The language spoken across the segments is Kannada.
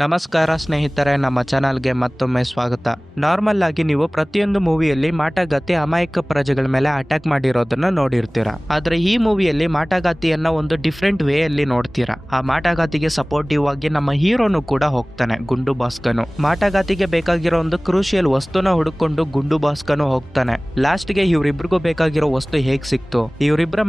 ನಮಸ್ಕಾರ ಸ್ನೇಹಿತರೆ, ನಮ್ಮ ಚಾನಲ್ಗೆ ಮತ್ತೊಮ್ಮೆ ಸ್ವಾಗತ. ನಾರ್ಮಲ್ ಆಗಿ ನೀವು ಪ್ರತಿಯೊಂದು ಮೂವಿಯಲ್ಲಿ ಮಾಟಗಾತಿ ಅಮಾಯಕ ಪ್ರಜೆಗಳ ಮೇಲೆ ಅಟ್ಯಾಕ್ ಮಾಡಿರೋದನ್ನ ನೋಡಿರ್ತೀರಾ? ಆದ್ರೆ ಈ ಮೂವಿಯಲ್ಲಿ ಮಾಟಗಾತಿಯನ್ನ ಒಂದು ಡಿಫ್ರೆಂಟ್ ವೇ ಅಲ್ಲಿ ನೋಡ್ತೀರಾ? ಆ ಮಾಟಗಾತಿಗೆ ಸಪೋರ್ಟಿವ್ ಆಗಿ ನಮ್ಮ ಹೀರೋನು ಕೂಡ ಹೋಗ್ತಾನೆ, ಗುಂಡು ಬಾಸ್ಕನು ಮಾಟಗಾತಿಗೆ ಬೇಕಾಗಿರೋ ಒಂದು ಕ್ರೂಷಿಯಲ್ ವಸ್ತುನ ಹುಡುಕೊಂಡು ಗುಂಡು ಬಾಸ್ಕನು ಹೋಗ್ತಾನೆ. ಲಾಸ್ಟ್ಗೆ ಇವ್ರಿಬ್ರಿಗೂ ಬೇಕಾಗಿರೋ ವಸ್ತು ಹೇಗ್ ಸಿಕ್ತು? ಇವರಿಬ್ರ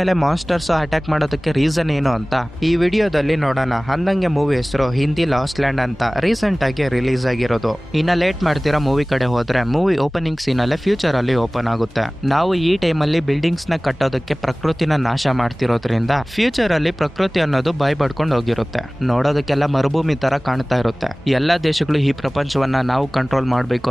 ಮೇಲೆ ಮಾನ್ಸ್ಟರ್ಸ್ ಅಟ್ಯಾಕ್ ಮಾಡೋದಕ್ಕೆ ರೀಸನ್ ಏನು ಅಂತ ಈ ವಿಡಿಯೋದಲ್ಲಿ ನೋಡೋಣ. ಅಂದಂಗೆ ಮೂವಿ ಹೆಸರು ಹಿಂದಿ ಲಾಸ್ಟ್ ಲ್ಯಾಂಡ್ ಅಂತ. ರೀಸೆಂಟ್ ಆಗಿ ರಿಲೀಸ್ ಆಗಿರೋದು. ಇನ್ನ ಲೇಟ್ ಮಾಡ್ತಿರೋ ಮೂವಿ ಕಡೆ ಹೋದ್ರೆ ಮೂವಿ ಓಪನಿಂಗ್ ಸೀನ್ ಅಲ್ಲೇ ಫ್ಯೂಚರ್ ಅಲ್ಲಿ ಓಪನ್ ಆಗುತ್ತೆ. ನಾವು ಈ ಟೈಮ್ ಅಲ್ಲಿ ಬಿಲ್ಡಿಂಗ್ಸ್ನ ಕಟ್ಟೋದಕ್ಕೆ ಪ್ರಕೃತಿನ ನಾಶ ಮಾಡ್ತಿರೋದ್ರಿಂದ ಫ್ಯೂಚರ್ ಅಲ್ಲಿ ಪ್ರಕೃತಿ ಅನ್ನೋದು ಬಾಯ್ ಬಡ್ಕೊಂಡು ಹೋಗಿರುತ್ತೆ. ನೋಡೋದಕ್ಕೆಲ್ಲ ಮರುಭೂಮಿ ತರ ಕಾಣ್ತಾ ಇರುತ್ತೆ. ಎಲ್ಲಾ ದೇಶಗಳು ಈ ಪ್ರಪಂಚವನ್ನ ನಾವು ಕಂಟ್ರೋಲ್ ಮಾಡಬೇಕು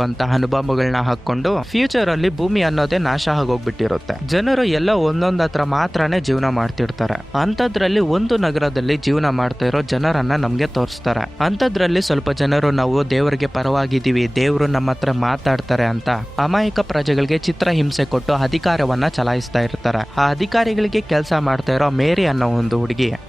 ಅಂತ ಅನುಭವಗಳನ್ನ ಹಾಕೊಂಡು ಫ್ಯೂಚರ್ ಅಲ್ಲಿ ಭೂಮಿ ಅನ್ನೋದೇ ನಾಶ ಆಗೋಗ್ಬಿಟ್ಟಿರುತ್ತೆ. ಜನರು ಎಲ್ಲ ಒಂದೊಂದ್ ಹತ್ರ ಮಾತ್ರನೇ ಜೀವನ ಮಾಡ್ತಿರ್ತಾರೆ. ಅಂತದ್ರಲ್ಲಿ ಒಂದು ನಗರದಲ್ಲಿ ಜೀವನ ಮಾಡ್ತಾ ಇರೋ ಜನರನ್ನ ನಮ್ಗೆ ತೋರಿಸ್ತಾರೆ. ಅಂತದ್ರಲ್ಲಿ ಸ್ವಲ್ಪ ಜನರು ನಾವು ದೇವರಿಗೆ ಪರವಾಗಿದ್ದೀವಿ, ದೇವರು ನಮ್ಮ ಹತ್ರ ಮಾತಾಡ್ತಾರೆ ಅಂತ. ಅಮಾಯಕ ಪ್ರಜೆಗಳಿಗೆ ಚಿತ್ರ ಹಿಂಸೆ ಕೊಟ್ಟು ಅಧಿಕಾರವನ್ನ ಚಲಾಯಿಸ್ತಾ ಇರ್ತಾರೆ. ಆ ಅಧಿಕಾರಿಗಳಿಗೆ ಕೆಲಸ ಮಾಡ್ತಾ ಇರೋ ಮೇರಿ ಅನ್ನೋ ಒಂದು ಹುಡುಗಿ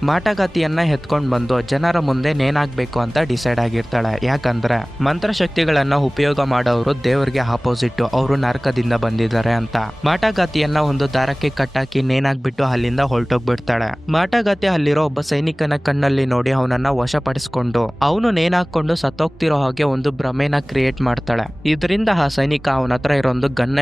ಮಾಟಗಾತಿಯನ್ನ ಎತ್ಕೊಂಡ್ ಬಂದು ಜನರ ಮುಂದೆ ನೇನಾಗ್ಬೇಕು ಅಂತ ಡಿಸೈಡ್ ಆಗಿರ್ತಾಳೆ. ಯಾಕಂದ್ರೆ ಮಂತ್ರಶಕ್ತಿಗಳನ್ನ ಉಪಯೋಗ ಮಾಡೋರು ದೇವರಿಗೆ ಆಪೋಸಿಟ್ ಅವರು ನರಕದಿಂದ ಬಂದಿದ್ದಾರೆ ಅಂತ. ಮಾಟಗಾತಿಯನ್ನ ಒಂದು ದಾರಕ್ಕೆ ಕಟ್ಟಾಕಿ ನೇನಾಗ್ಬಿಟ್ಟು ಅಲ್ಲಿಂದ ಹೊರಟೋಗ್ಬಿಡ್ತಾಳೆ. ಮಾಟಗಾತಿ ಅಲ್ಲಿರೋ ಒಬ್ಬ ಸೈನಿಕನ ಕಣ್ಣಲ್ಲಿ ನೋಡಿ ಅವನನ್ನ ವಶಪಡಿಸಿಕೊಂಡು, ಅವನು ನೇನಾಕೊಂಡು ಸತ್ತೋಗ್ತಿರೋ ಹಾಗೆ ಒಂದು ಭ್ರಮೆನ ಕ್ರಿಯೇಟ್ ಮಾಡ್ತಾಳೆ. ಇದರಿಂದ ಆ ಸೈನಿಕ ಅವನ ಹತ್ರ ಇರೋ ಒಂದು ಗನ್ನ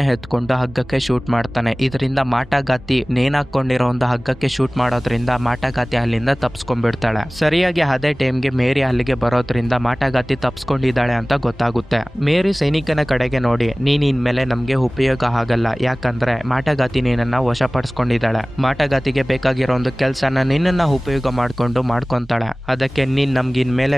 ಎತ್ಕೊಂಡು ಹಗ್ಗಕ್ಕೆ ಶೂಟ್ ಮಾಡ್ತಾನೆ. ಇದರಿಂದ ಮಾಟಗಾತಿ ನೇನಾಕೊಂಡಿರೋ ಒಂದು ಹಗ್ಗಕ್ಕೆ ಶೂಟ್ ಮಾಡೋದ್ರಿಂದ ಮಾಟಗಾತಿ ಅಲ್ಲಿಂದ ತಪ್ಸ್ಕೊಂಡ್ಬಿಡ್ತಾಳೆ. ಸರಿಯಾಗಿ ಅದೇ ಟೈಮ್ಗೆ ಮೇರಿ ಅಲ್ಲಿಗೆ ಬರೋದ್ರಿಂದ ಮಾಟಗಾತಿ ತಪ್ಸ್ಕೊಂಡಿದ್ದಾಳೆ ಅಂತ ಗೊತ್ತಾಗುತ್ತೆ. ಮೇರಿ ಸೈನಿಕನ ಕಡೆಗೆ ನೋಡಿ, ನೀನ್ ಇನ್ಮೇಲೆ ನಮ್ಗೆ ಉಪಯೋಗ ಆಗಲ್ಲ. ಯಾಕಂದ್ರೆ ಮಾಟಗಾತಿ ನೀನನ್ನ ವಶಪಡಿಸ್ಕೊಂಡಿದ್ದಾಳೆ. ಮಾಟಗಾತಿಗೆ ಬೇಕಾಗಿರೋ ಒಂದು ಕೆಲ್ಸನ ನಿನ್ನನ್ನ ಉಪಯೋಗ ಮಾಡ್ಕೊಂಡು ಮಾಡ್ಕೊಂತಾಳೆ. ಅದಕ್ಕೆ ನೀನ್ ನಮ್ಗೆ ಇನ್ಮೇಲೆ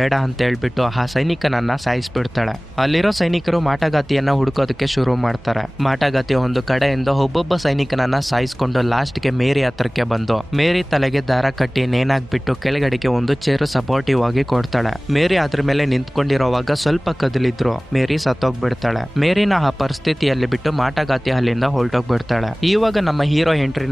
ಬೇಡ ಅಂತ ಹೇಳ್ಬಿಟ್ಟು ಆ ಸೈನಿಕನನ್ನ ಸಾಯಿಸ್ಬಿಡ್ತಾಳೆ. ಅಲ್ಲಿರೋ ಸೈನಿಕರು ಮಾಟಗಾತಿಯನ್ನ ಹುಡುಕೋದಕ್ಕೆ ಶುರು ಮಾಡ್ತಾರೆ. ಮಾಟಗಾತಿ ಒಂದು ಕಡೆಯಿಂದ ಒಬ್ಬೊಬ್ಬ ಸೈನಿಕನನ್ನ ಸಾಯಿಸ್ಕೊಂಡು ಲಾಸ್ಟ್ಗೆ ಮೇರಿ ಹತ್ರಕ್ಕೆ ಬಂದು, ಮೇರಿ ತಲೆಗೆ ದಾರ ಕಟ್ಟಿ ನೇನಾಗ್ಬಿಟ್ಟು ಕೆಳಗಡೆಗೆ ಒಂದು ಚೇರು ಸಪೋರ್ಟಿವ್ ಆಗಿ ಕೊಡ್ತಾಳೆ. ಮೇರಿ ಅದ್ರ ಮೇಲೆ ನಿಂತ್ಕೊಂಡಿರೋವಾಗ ಸ್ವಲ್ಪ ಕದಲಿದ್ರು. ಮೇರಿ ಸತ್ತೋಗ್ಬಿಡ್ತಾಳೆ. ಮೇರಿನ ಆ ಪರಿಸ್ಥಿತಿಯಲ್ಲಿ ಬಿಟ್ಟು ಮಾಟಗಾತಿ ಅಲ್ಲಿಂದ ಹೊರಟೋಗ್ಬಿಡ್ತಾಳೆ. ಇವಾಗ ನಮ್ಮ ಹೀರೋ ಎಂಟ್ರಿ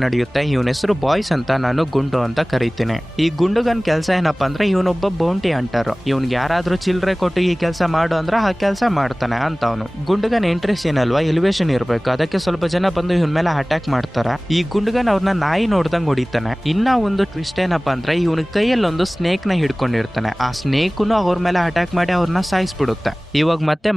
ನಡೆಯುತ್ತೆ. ಇವನ ಹೆಸರು ಬಾಯ್ಸ್ ಅಂತ ನಾನು ಗುಂಡು ಅಂತ ಕರಿತೀನಿ. ಈ ಗುಂಡುಗನ್ ಕೆಲಸ ಏನಪ್ಪಾ ಅಂದ್ರೆ ಇವನೊಬ್ಬ ಬೌಂಟಿ ಅಂಟರ್ ಇವ್ನಿಗೆ ಯಾರಾದ್ರೂ ಚಿಲ್ಲರೆ ಕೊಟ್ಟು ಈ ಕೆಲಸ ಮಾಡು ಅಂದ್ರೆ ಆ ಕೆಲಸ ಮಾಡ್ತಾನೆ ಅಂತ ಅವನು ಗುಂಡಗನ್ ಇಂಟ್ರೆಸ್ಟ್ ಏನಲ್ವಾ? ಎಲಿವೇಶನ್ ಇರಬೇಕು. ಅದಕ್ಕೆ ಸ್ವಲ್ಪ ಜನ ಬಂದು ಇವನ್ ಮೇಲೆ ಅಟ್ಯಾಕ್ ಮಾಡ್ತಾರೆ. ಈ ಗುಂಡಗನ್ ಅವ್ರನ್ನ ನಾಯಿ ನೋಡ್ದಂಗ್ ಹೊಡಿತಾನೆ. ಇನ್ನ ಒಂದು ಟ್ವಿಸ್ಟ್ ಏನಪ್ಪಾ ಅಂದ್ರೆ ಇವನ ಕೈಯಲ್ಲಿ ಒಂದು ಸ್ನೇಕ್ನ ಹಿಡ್ಕೊಂಡಿರ್ತಾನೆ. ಆ ಸ್ನೇಕ್ನು ಅವ್ರ ಮೇಲೆ ಅಟ್ಯಾಕ್ ಮಾಡಿ ಅವ್ರನ್ನ ಸಾಯಿಸ್ಬಿಡುತ್ತೆ. ಇವಾಗ ಮತ್ತೆ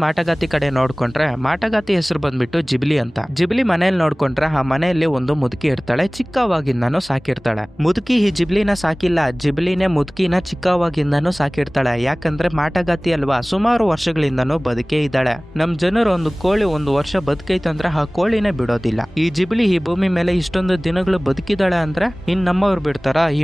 ಮಾಟಗಾತಿ ಕಡೆ ನೋಡ್ಕೊಂಡ್ರೆ, ಮಾಟಗಾತಿ ಹೆಸರು ಬಂದ್ಬಿಟ್ಟು ಜಿಬ್ಲಿ ಅಂತ. ಜಿಬ್ಲಿ ಮನೆಯಲ್ಲಿ ನೋಡ್ಕೊಂಡ್ರೆ ಆ ಮನೆಯಲ್ಲಿ ಒಂದು ಮುದುಕಿ ಇರ್ತಾಳೆ, ಚಿಕ್ಕವಾಗಿಂದನೂ ಸಾಕಿರ್ತಾಳೆ. ಮುದುಕಿ ಈ ಜಿಬ್ಲಿನ ಸಾಕಿಲ್ಲ. ಜಿಬ್ಲಿನೇ ಮುದುಕಿನ ಚಿಕ್ಕವಾಗಿಂದನೂ ಸಾಕಿರ್ತಾಳೆ. ಯಾಕಂದ್ರೆ ಮಾಟಗಾತಿ ಅಲ್ವಾ? ಸುಮಾರು ವರ್ಷಗಳಿಂದನೂ ಬದುಕೇ ಇದ್ದಾಳೆ. ನಮ್ ಜನರು ಒಂದು ಕೋಳಿ ಒಂದು ವರ್ಷ ಬದುಕೈತಂದ್ರೆ ಆ ಕೋಳಿನೇ ಬಿಡೋದಿಲ್ಲ. ಈ ಜಿಬ್ಲಿ ಈ ಭೂಮಿ ಮೇಲೆ ಇಷ್ಟೊಂದು ದಿನಗಳು ಬದುಕಿದಾಳೆ ಅಂದ್ರೆ ಇನ್ ನಮ್ಮವ್ರು ಬಿಡ್ತಾರ? ಈ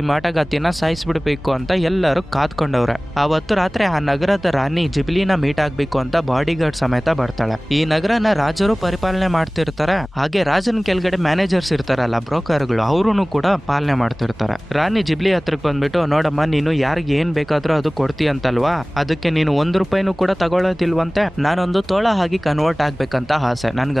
ಮಾಟಗಾತಿನ ಸಾಯಿಸ್ಬಿಡ್ಬೇಕು ಅಂತ ಎಲ್ಲರೂ ಕಾದ್ಕೊಂಡವ್ರೆ. ಆವತ್ತು ರಾತ್ರಿ ಆ ನಗರದ ರಾಣಿ ಜಿಬ್ಲಿನ ಮೀಟ್ ಆಗ್ಬೇಕು ಅಂತ ಬಾಡಿ ಗಾರ್ಡ್ ಸಮೇತ ಬರ್ತಾಳೆ. ಈ ನಗರನ ರಾಜರು ಪರಿಪಾಲನೆ ಮಾಡ್ತಿರ್ತಾರೆ. ಹಾಗೆ ರಾಜನ ಕೆಳಗಡೆ ಮ್ಯಾನೇಜರ್ಸ್ ಇರ್ತಾರಲ್ಲ, ಬ್ರೋಕರ್ಗಳು ಅವರು ಕೂಡ ಪಾಲನೆ ಮಾಡ್ತಿರ್ತಾರೆ. ರಾಣಿ ಜಿಬ್ಲಿ ಹತ್ರಕ್ಕೆ ಬಂದ್ಬಿಟ್ಟು, ನೋಡಮ್ಮ, ನೀನು ಯಾರಿಗೆ ಏನ್ ಬೇಕಾದ್ರೂ ಅದು ಕೊಡ್ತೀಯ ಅಂತಲ್ವಾ ಅದಕ್ಕೆ ನೀನು ಒಂದು ರೂಪಾಯಿನೂ ಕೂಡ ತಗೊಳ್ಳೋದಿಲ್ವಂತೆ? ನಾನೊಂದು ತೋಳ ಹಾಗೆ ಕನ್ವರ್ಟ್ ಆಗ್ಬೇಕಂತ ಆಸೆ. ನನ್ಗೆ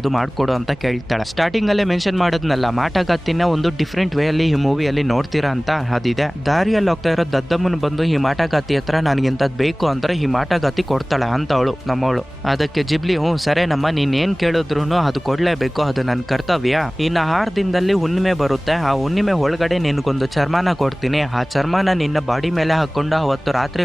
ಅದು ಮಾಡ್ಕೊಡು ಅಂತ ಕೇಳ್ತಾಳೆ. ಸ್ಟಾರ್ಟಿಂಗ್ ಅಲ್ಲೇ ಮೆನ್ಷನ್ ಮಾಡೋದ್ನಲ್ಲ, ಮಾಟಗಾತಿನ ಒಂದು ಡಿಫ್ರೆಂಟ್ ವೇ ಅಲ್ಲಿ ಈ ಮೂವಿಯಲ್ಲಿ ನೋಡ್ತೀರಾ ಅಂತ ಅದಿದೆ. ದಾರಿಯಲ್ಲಿ ಹೋಗ್ತಾ ಇರೋ ದದ್ದಮ್ಮನ್ ಬಂದು ಈ ಮಾಟಗಾತಿ ಹತ್ರ ನನಗಿಂತದ್ ಬೇಕು ಅಂದ್ರೆ ಈ ಮಾಟಗಾತಿ ಕೊಡ್ತಾಳೆ ಅಂತ ಅವಳು ನಮ್ಮವಳು. ಅದಕ್ಕೆ ಜಿಬ್ಲಿ, ಹ್ಞೂ, ಸರಿ ನಮ್ಮ, ನೀನೇನ್ ಕೇಳಿದ್ರು ಅದು ಕೊಡ್ಲೇಬೇಕು, ಅದು ನನ್ನ ಕರ್ತವ್ಯ. ಇನ್ನ ಆರು ದಿನದಲ್ಲಿ ಹುಣ್ಣಿಮೆ ಬರುತ್ತೆ. ಆ ಹುಣ್ಣಿಮೆ ಒಳಗಡೆ ನಿನ್ಗೊಂದು ಚರ್ಮನ ಕೊಡ್ತೀನಿ. ಆ ಚರ್ಮನ ನಿನ್ನ ಬಾಡಿ ಮೇಲೆ ಹಾಕೊಂಡು ಅವತ್ತು ರಾತ್ರಿ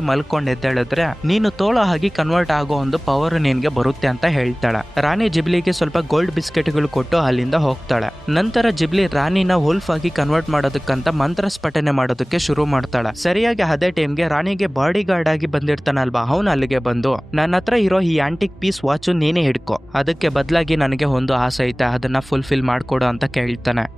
ಮಲ್ಕೊಂಡು ಎದ್ದೇಳಿದ್ರೆ ನೀನು ತೋಳ ಆಗಿ ಕನ್ವರ್ಟ್ ಆಗೋ ಒಂದು ಪವರ್ ನಿನ್ಗೆ ಬರುತ್ತೆ ಅಂತ ಹೇಳ್ತಾಳೆ. ರಾಣಿ ಜಿಬ್ಲಿಗೆ ಸ್ವಲ್ಪ ಗೋಲ್ಡ್ ಬಿಸ್ಕೆಟ್ಗಳು ಕೊಟ್ಟು ಅಲ್ಲಿಂದ ಹೋಗ್ತಾಳೆ. ನಂತರ ಜಿಬ್ಲಿ ರಾಣಿನ ವುಲ್ಫ್ ಆಗಿ ಕನ್ವರ್ಟ್ ಮಾಡೋದಕ್ಕಂತ ಮಂತ್ರ ಸ್ಫಟನೆ ಮಾಡೋದಕ್ಕೆ ಶುರು ಮಾಡ್ತಾಳೆ. ಸರಿಯಾಗಿ ಅದೇ ಟೈಮ್ಗೆ ರಾಣಿಗೆ ಬಾಡಿ ಗಾರ್ಡ್ ಆಗಿ ಬಂದಿರ್ತಾನಲ್ವಾ, ಅವನು ಅಲ್ಲಿಗೆ ಬಂದು, ನನ್ನ ಹತ್ರ ಇರೋ ಈ ಆಂಟಿಕ್ ಪೀಸ್ ವಾಚು ನೀನೇ ಹಿಡ್ಕೊ. ಅದಕ್ಕೆ ಬದಲಾಗಿ ನನಗೆ ಒಂದು ಆಸೆ ಐತೆ, ಅದನ್ನ ಫುಲ್ಫಿಲ್ ಮಾಡ್ಕೊಡು ಅಂತ ಕೇಳ್ತಾನೆ.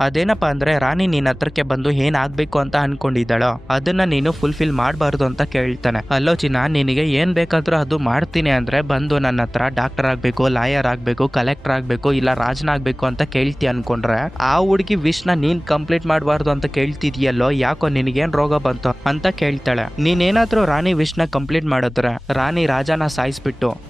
ಅದೇನಪ್ಪಾ ಅಂದ್ರೆ, ರಾಣಿ ನಿನ್ನ ಹತ್ರಕ್ಕೆ ಬಂದು ಏನ್ ಆಗ್ಬೇಕು ಅಂತ ಅನ್ಕೊಂಡಿದ್ದಾಳೋ, ಅದನ್ನ ನೀನು ಫುಲ್ಫಿಲ್ ಮಾಡಬಾರ್ದು ಅಂತ ಕೇಳ್ತಾನೆ. ಅಲ್ಲೋ ಚಿನ್ನ ನಿನಗೆ ಏನು ಬೇಕಾದರೂ ಅದು ಮಾಡ್ತೀನಿ ಅಂದ್ರೆ ಬಂದು ನನ್ನ ಹತ್ರ ಡಾಕ್ಟರ್ ಆಗಬೇಕು ಲಾಯರ್ ಆಗಬೇಕು ಕಲೆಕ್ಟರ್ ಆಗಬೇಕು, ಇಲ್ಲ ರಾಜನ ಆಗಬೇಕು ಅಂತ ಕೇಳ್ತಿ ಅನ್ಕೊಂಡ್ರೆ ಆ ಹುಡುಗಿ ವಿಶ್ನ ನೀನು ಕಂಪ್ಲೀಟ್ ಮಾಡಬಾರ್ದು ಅಂತ ಕೇಳ್ತಿದ್ಯಲ್ಲೋ, ಯಾಕೋ ನಿನಗೇನು ರೋಗ ಬಂತು ಅಂತ ಕೇಳ್ತಾಳೆ. ನೀನೇನಾದರೂ ರಾಣಿ ವಿಶ್ನ ಕಂಪ್ಲೀಟ್ ಮಾಡಿದ್ರೆ ರಾಣಿ ರಾಜನ ಸಾಯಿಸ್ಬಿಟ್ಟು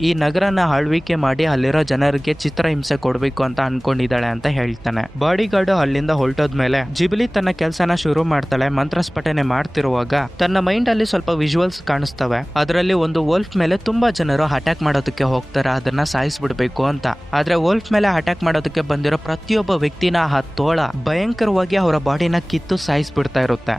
ಈ ನಗರನ ಆಳ್ವಿಕೆ ಮಾಡಿ ಅಲ್ಲಿರೋ ಜನರಿಗೆ ಚಿತ್ರಹಿಂಸೆ ಕೊಡಬೇಕು ಅಂತ ಅನ್ಕೊಂಡಿದ್ದಾಳೆ ಅಂತ ಹೇಳ್ತಾನೆ. ಬಾಡಿ ಗಾರ್ಡ್ ಅಲ್ಲಿಂದ ಹೊರಟೋದ್ಮೇಲೆ ಜಿಬಿಲಿ ತನ್ನ ಕೆಲಸನ ಶುರು ಮಾಡ್ತಾಳೆ ಮಂತ್ರಸ್ಫಟನೆ ಮಾಡ್ತಿರುವಾಗ ತನ್ನ ಮೈಂಡ್ ಅಲ್ಲಿ ಸ್ವಲ್ಪ ವಿಜುವಲ್ಸ್ ಕಾಣಿಸ್ತವೆ. ಅದ್ರ ಅದರಲ್ಲಿ ಒಂದು ವೋಲ್ಫ್ ಮೇಲೆ ತುಂಬಾ ಜನರು ಅಟ್ಯಾಕ್ ಮಾಡೋದಕ್ಕೆ ಹೋಗ್ತಾರೆ, ಅದನ್ನ ಸಾಯಿಸ್ಬಿಡ್ಬೇಕು ಅಂತ. ಆದ್ರೆ ವೋಲ್ಫ್ ಮೇಲೆ ಅಟ್ಯಾಕ್ ಮಾಡೋದಕ್ಕೆ ಬಂದಿರೋ ಪ್ರತಿಯೊಬ್ಬ ವ್ಯಕ್ತಿನ ಆ ತೋಳ ಭಯಂಕರವಾಗಿ ಅವರ ಬಾಡಿನ ಕಿತ್ತು ಸಾಯಿಸ್ಬಿಡ್ತಾ ಇರುತ್ತೆ.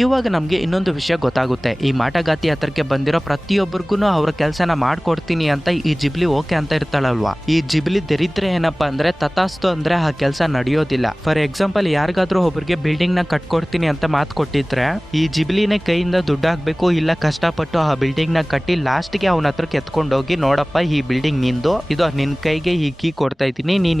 ಇವಾಗ ನಮ್ಗೆ ಇನ್ನೊಂದು ವಿಷಯ ಗೊತ್ತಾಗುತ್ತೆ. ಈ ಮಾಟಗಾತಿ ಹತ್ರಕ್ಕೆ ಬಂದಿರೋ ಪ್ರತಿಯೊಬ್ಬರಿಗೂ ಅವ್ರ ಕೆಲಸನ ಮಾಡ್ಕೊಡ್ತೀನಿ ಅಂತ ಈ ಜಿಬ್ಲಿ ಓಕೆ ಅಂತ ಇರ್ತಾಳಲ್ವಾ? ಈ ಜಿಬ್ಲಿ ದರಿದ್ರೆ ಏನಪ್ಪಾ ಅಂದ್ರೆ ತಥಾಸ್ತು ಅಂದ್ರೆ ಆ ಕೆಲಸ ನಡೆಯೋದಿಲ್ಲ. ಫಾರ್ ಎಕ್ಸಾಂಪಲ್ ಯಾರಿಗಾದ್ರೂ ಒಬ್ಬರಿಗೆ ಬಿಲ್ಡಿಂಗ್ನ ಕಟ್ಕೊಡ್ತೀನಿ ಅಂತ ಮಾತು ಕೊಟ್ಟಿದ್ರೆ, ಈ ಜಿಬ್ಲಿನೇ ಕೈಯಿಂದ ದುಡ್ಡು ಹಾಕ್ಬೇಕು ಇಲ್ಲ ಕಷ್ಟಪಟ್ಟು ಆ ಬಿಲ್ಡಿಂಗ್ನ ಕಟ್ಟಿ ಲಾಸ್ಟ್ಗೆ ಅವನ ಹತ್ರಕ್ಕೆ ಎತ್ಕೊಂಡೋಗಿ, ನೋಡಪ್ಪ ಈ ಬಿಲ್ಡಿಂಗ್ ನಿಂದು, ಇದು ನಿನ್ ಕೈಗೆ ಈ ಕೀ ಕೊಡ್ತಾ ಇದ್ದೀನಿ, ನೀನ್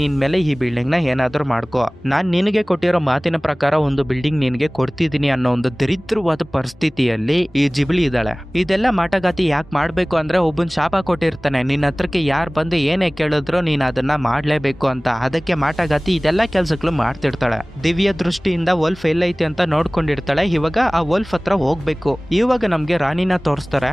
ಇನ್ಮೇಲೆ ಈ ಬಿಲ್ಡಿಂಗ್ನ ಏನಾದ್ರೂ ಮಾಡ್ಕೋ. ನಾನ್ ನಿನಗೆ ಕೊಟ್ಟಿರೋ ಮಾತಿನ ಪ್ರಕಾರ ಒಂದು ಬಿಲ್ಡಿಂಗ್ ನಿನಗೆ ಕೊಡ್ತಿದೀನಿ ಅನ್ನೋ ಒಂದು ದರಿದ್ರವಾದ ಪರಿಸ್ಥಿತಿಯಲ್ಲಿ ಈ ಜಿಬ್ಲಿ ಇದ್ದಾಳೆ. ಇದೆಲ್ಲ ಮಾಟಗಾತಿ ಯಾಕೆ ಮಾಡ್ಬೇಕು ಅಂದ್ರೆ ಒಬ್ಬನ್ ಶಾಪ ಕೊಟ್ಟಿರ್ತಾನೆ. ನಿನ್ನ ಹತ್ರಕ್ಕೆ ಯಾರು ಬಂದು ಏನೇ ಕೇಳಿದ್ರು ನೀನ್ ಅದನ್ನ ಮಾಡ್ಲೇಬೇಕು ಅಂತ. ಅದಕ್ಕೆ ಮಾಟಗಾತಿ ಇದೆಲ್ಲ ಕೆಲ್ಸಗಳು ಮಾಡ್ತಿರ್ತಾಳೆ. ದಿವ್ಯ ದೃಷ್ಟಿಯಿಂದ ವಲ್ಫ್ ಎಲ್ಲೈತೆ ಅಂತ ನೋಡ್ಕೊಂಡಿರ್ತಾಳೆ. ಇವಾಗ ಆ ವಲ್ಫ್ ಹತ್ರ ಹೋಗ್ಬೇಕು. ಇವಾಗ ನಮ್ಗೆ ರಾಣಿನ ತೋರಿಸ್ತಾರೆ.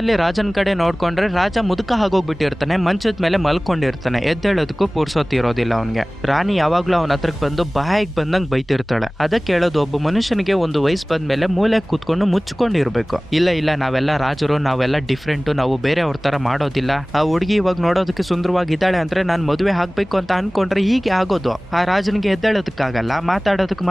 ಪಕ್ಕದಲ್ಲಿ ರಾಜನ್ ಕಡೆ ನೋಡ್ಕೊಂಡ್ರೆ ರಾಜ ಮುದುಕ ಆಗೋಗ್ಬಿಟ್ಟಿರ್ತಾನೆ, ಮಂಚದ ಮೇಲೆ ಮಲ್ಕೊಂಡಿರ್ತಾನೆ. ಎದ್ದೇಳೋದಕ್ಕೂ ಪುರ್ಸೋತಿರೋದಿಲ್ಲ ಅವನ್ಗೆ. ರಾಣಿ ಯಾವಾಗ್ಲೂ ಅವನ ಹತ್ರಕ್ಕೆ ಬಂದು ಬಾಯಿಗೆ ಬಂದಂಗೆ ಬೈತಿರ್ತಾಳೆ. ಅದಕ್ಕೆ ಹೇಳೋದು ಒಬ್ಬ ಮನುಷ್ಯನಿಗೆ ಒಂದು ವಯಸ್ಸು ಬಂದ್ಮೇಲೆ ಮೂಲೆ ಕೂತ್ಕೊಂಡು ಮುಚ್ಕೊಂಡಿರ್ಬೇಕು. ಇಲ್ಲ ಇಲ್ಲ, ನಾವೆಲ್ಲ ರಾಜರು, ನಾವೆಲ್ಲ ಡಿಫ್ರೆಂಟ್ ನಾವು ಬೇರೆ ಅವ್ರ ತರ ಮಾಡೋದಿಲ್ಲ. ಆ ಹುಡುಗಿ ಇವಾಗ ನೋಡೋದಕ್ಕೆ ಸುಂದರವಾಗಿದ್ದಾಳೆ ಅಂದ್ರೆ ನಾನು ಮದುವೆ ಆಗ್ಬೇಕು ಅಂತ ಅನ್ಕೊಂಡ್ರೆ ಹೀಗೆ ಆಗೋದು. ಆ ರಾಜನಿಗೆ ಎದ್ದೇಳೋದಕ್ಕಾಗಲ್ಲ, ಮಾತಾಡೋದಕ್ಕೆ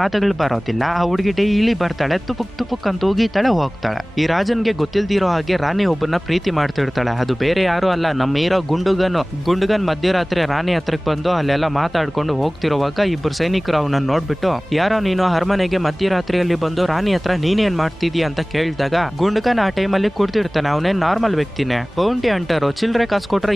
ಮಾತುಗಳು ಬರೋದಿಲ್ಲ. ಆ ಹುಡುಗಿ ಇಳಿ ಬರ್ತಾಳೆ, ತುಪುಕ್ ತುಪುಕ್ ಅಂತ ಹೋಗಿತಾಳೆ ಹೋಗ್ತಾಳೆ. ಈ ರಾಜನ್ಗೆ ಗೊತ್ತಿಲ್ದಿರೋ ಹಾಗೆ ರಾಣಿ ಒಬ್ಬನ ಪ್ರೀತಿ ಮಾಡ್ತಿರ್ತಾಳೆ ಅದು ಬೇರೆ ಯಾರು ಅಲ್ಲ. ನಮ್ಮ ಇರೋ ಗುಂಡುಗನು, ಗುಂಡುಗನ್ ಮಧ್ಯರಾತ್ರಿ ರಾಣಿ ಹತ್ರಕ್ಕೆ ಬಂದು ಅಲ್ಲೆಲ್ಲ ಮಾತಾಡ್ಕೊಂಡು ಹೋಗ್ತಿರುವಾಗ ಇಬ್ಬರು ಸೈನಿಕರು ಅವನನ್ನ ನೋಡ್ಬಿಟ್ಟು, ಯಾರೋ ನೀನು ಅರಮನೆಗೆ ಮಧ್ಯರಾತ್ರಿಯಲ್ಲಿ ಬಂದು ರಾಣಿ ಹತ್ರ ನೀನೇನ್ ಮಾಡ್ತಿದೀಯ? ಅಂತ ಕೇಳಿದಾಗ, ಗುಂಡುಗನ್ ಆ ಟೈಮಲ್ಲಿ ಕುಡ್ತಿರ್ತಾನೆ ಅವನೇ ನಾರ್ಮಲ್ ವ್ಯಕ್ತಿನೇ. ಬೌಂಟಿ ಅಂಟರು ಚಿಲ್ಲರೆ ಕಾಸು ಕೊಟ್ರೆ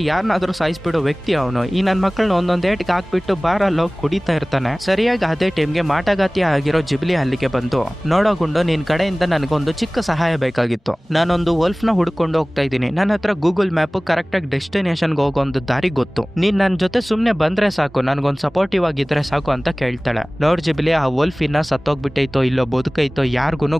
ಯಾರನ್ನಾದ್ರೂ ಸಾಯಿಸ್ಬಿಡೋ ವ್ಯಕ್ತಿ ಅವನು. ಈ ನನ್ನ ಮಕ್ಕಳನ್ನ ಒಂದೊಂದ್ ಏಟ್ಗೆ ಹಾಕ್ಬಿಟ್ಟು ಅಲ್ಲಿ ಹೋಗಿ ಕುಡಿತಾ ಇರ್ತಾನೆ. ಸರಿಯಾಗಿ ಅದೇ ಟೈಮ್ಗೆ ಮಾಟಗಾತಿ ಆಗಿರೋ ಜಿಬ್ಲಿ ಅಲ್ಲಿಗೆ ಬಂದು, ನೋಡೋ ಗುಂಡು, ನಿನ್ ಕಡೆಯಿಂದ ನನಗೊಂದು ಚಿಕ್ಕ ಸಹಾಯ ಬೇಕಾಗಿತ್ತು. ನಾನೊಂದು ವಲ್ಫ್ನ ಹುಡ್ಕೊಂಡು ಹೋಗ್ತಾ ಇದ್ದೀನಿ. ನನ್ನ ಹತ್ರ ಗೂಗಲ್ ಮ್ಯಾಪ್ ಕರೆಕ್ಟಾಗಿ ಡೆಸ್ಟಿನೇಷನ್ಗೆ ಹೋಗೋ ಒಂದು ದಾರಿ ಗೊತ್ತು. ನೀನ್ ನನ್ನ ಜೊತೆ ಸುಮ್ಮನೆ ಬಂದ್ರೆ ಸಾಕು. ನನ್ಗೊಂದು ಸಪೋರ್ಟಿವ್ ಆಗಿದ್ರೆ ಸಾಕು ಅಂತ ಕೇಳ್ತಾಳೆ. ನೋಡ್ ಜಿಬ್ಲಿ, ಆ ವೋಲ್ಫ್ ಇನ್ನ ಸತ್ತೋಗ್ಬಿಟ್ಟೈತೋ ಇಲ್ಲೋ ಬದುಕೈತೋ ಯಾರಿಗೂ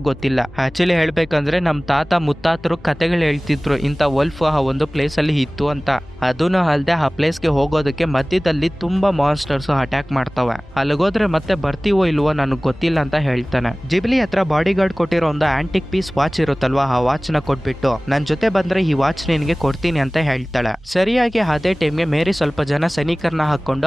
ಗೊತ್ತಿಲ್ಲ. ಆಕ್ಚುಲಿ ಹೇಳ್ಬೇಕಂದ್ರೆ ನಮ್ ತಾತ ಮುತ್ತಾತರು ಕತೆಗಳು ಹೇಳ್ತಿದ್ರು. ಇಂಥ ವೋಲ್ಫ್ ಆ ಒಂದು ಪ್ಲೇಸ್ ಅಲ್ಲಿ ಇತ್ತು ಅಂತ. ಅದನ್ನು ಅಲ್ಲದೆ ಆ ಪ್ಲೇಸ್ಗೆ ಹೋಗೋದಕ್ಕೆ ಮಧ್ಯದಲ್ಲಿ ತುಂಬಾ ಮಾನ್ಸ್ಟರ್ಸ್ ಅಟ್ಯಾಕ್ ಮಾಡ್ತವೆ. ಅಲ್ಲಿಗೋದ್ರೆ ಮತ್ತೆ ಬರ್ತೀವೋ ಇಲ್ವೋ ನನಗೆ ಗೊತ್ತಿಲ್ಲ ಅಂತ ಹೇಳ್ತಾನೆ. ಜಿಬ್ಲಿ ಹತ್ರ ಬಾಡಿ ಗಾರ್ಡ್ ಕೊಟ್ಟಿರೋ ಒಂದು ಆಂಟಿಕ್ ಪೀಸ್ ವಾಚ್ ಇರುತ್ತಲ್ವಾ? ಆ ವಾಚ್ನ ಕೊಟ್ಬಿಟ್ಟು ನನ್ನ ಜೊತೆ ಬಂದ್ರೆ ಈ ವಾಚ್ ನಿನಗೆ ಕೊಡ್ತೀನಿ ಅಂತ ಹೇಳ್ತಾಳೆ. ಸರಿಯಾಗಿ ಅದೇ ಟೈಮ್ಗೆ ಮೇರಿ ಸ್ವಲ್ಪ ಜನ ಸೈನಿಕರನ್ನ ಹಾಕೊಂಡು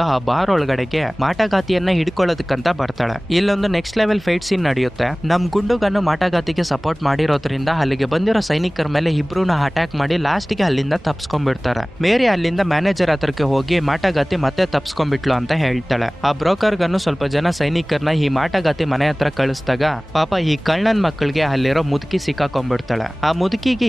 ಆ ಬಾರ್ ಒಳಗಡೆಗೆ ಮಾಟಗಾತಿಯನ್ನ ಹಿಡ್ಕೊಳ್ಳೋದಕ್ಕಂತ ಬರ್ತಾಳೆ. ಇಲ್ಲೊಂದು ನೆಕ್ಸ್ಟ್ ಲೆವೆಲ್ ಫೈಟ್ ಸೀನ್ ನಡೆಯುತ್ತೆ. ನಮ್ ಗುಂಡುಗನ್ನು ಮಾಟಗಾತಿಗೆ ಸಪೋರ್ಟ್ ಮಾಡಿರೋದ್ರಿಂದ ಅಲ್ಲಿಗೆ ಬಂದಿರೋ ಸೈನಿಕರ ಮೇಲೆ ಇಬ್ರುನ ಅಟ್ಯಾಕ್ ಮಾಡಿ ಲಾಸ್ಟ್ಗೆ ಅಲ್ಲಿಂದ ತಪ್ಸ್ಕೊಂಡ್ಬಿಡ್ತಾರೆ. ಮೇರಿ ಅಲ್ಲಿಂದ ಮ್ಯಾನೇಜರ್ ಹತ್ರಕ್ಕೆ ಹೋಗಿ ಮಾಟಗಾತಿ ಮತ್ತೆ ತಪ್ಸ್ಕೊಂಡ್ಬಿಟ್ಲು ಅಂತ ಹೇಳ್ತಾಳೆ. ಆ ಬ್ರೋಕರ್ ಗನ್ನು ಸ್ವಲ್ಪ ಜನ ಸೈನಿಕರನ್ನ ಈ ಮಾಟಗಾತಿ ಮನೆ ಹತ್ರ ಕಳಿಸಿದಾಗ ಪಾಪ ಈ ಕಳ್ಳನ್ ಮಕ್ಕಳಿಗೆ ಅಲ್ಲಿರೋ ಮುದುಕಿ ಸಿಕ್ಕಾಕೊಂಡ್ಬಿಡ್ತಾಳೆ. ಆ ಮುದುಕಿಗೆ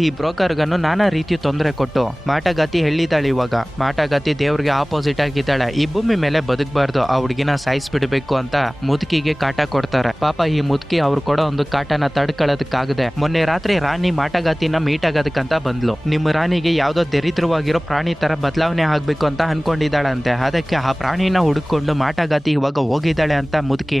ಈ ಬ್ರೋಕರ್ಗನ್ನು ನಾನಾ ರೀತಿ ತೊಂದರೆ ಕೊಟ್ಟು ಮಾಟಗಾತಿ ಹೇಳಿದಾಳೆ ಇವಾಗ. ಮಾಟಗಾತಿ ದೇವ್ರಿಗೆ ಆಪೋಸಿಟ್ ಆಗಿದ್ದಾಳೆ. ಈ ಭೂಮಿ ಮೇಲೆ ಬದುಕಬಾರ್ದು. ಆ ಹುಡುಗಿನ ಸಾಯಿಸ್ಬಿಡ್ಬೇಕು ಅಂತ ಮುದುಕಿಗೆ ಕಾಟ ಕೊಡ್ತಾರೆ. ಪಾಪ ಈ ಮುದುಕಿ ಅವ್ರು ಕೊಡೋ ಒಂದು ಕಾಟನ ತಡ್ಕೊಳ್ಳೋದಕ್ಕಾಗದೆ, ಮೊನ್ನೆ ರಾತ್ರಿ ರಾಣಿ ಮಾಟಗಾತಿನ ಮೀಟ್ ಆಗೋದಕ್ಕಂತ ಬಂದ್ಲು. ನಿಮ್ಮ ರಾಣಿಗೆ ಯಾವ್ದೋ ದರಿದ್ರವಾಗಿರೋ ಪ್ರಾಣಿ ತರ ಬದಲಾವಣೆ ಆಗ್ಬೇಕು ಅಂತ ಅನ್ಕೊಂಡಿದ್ದಾಳಂತೆ. ಅದಕ್ಕೆ ಆ ಪ್ರಾಣಿನ ಹುಡುಕೊಂಡು ಮಾಟಗಾತಿ ಇವಾಗ ಹೋಗಿದ್ದಾಳೆ ಅಂತ ಮುದುಕಿ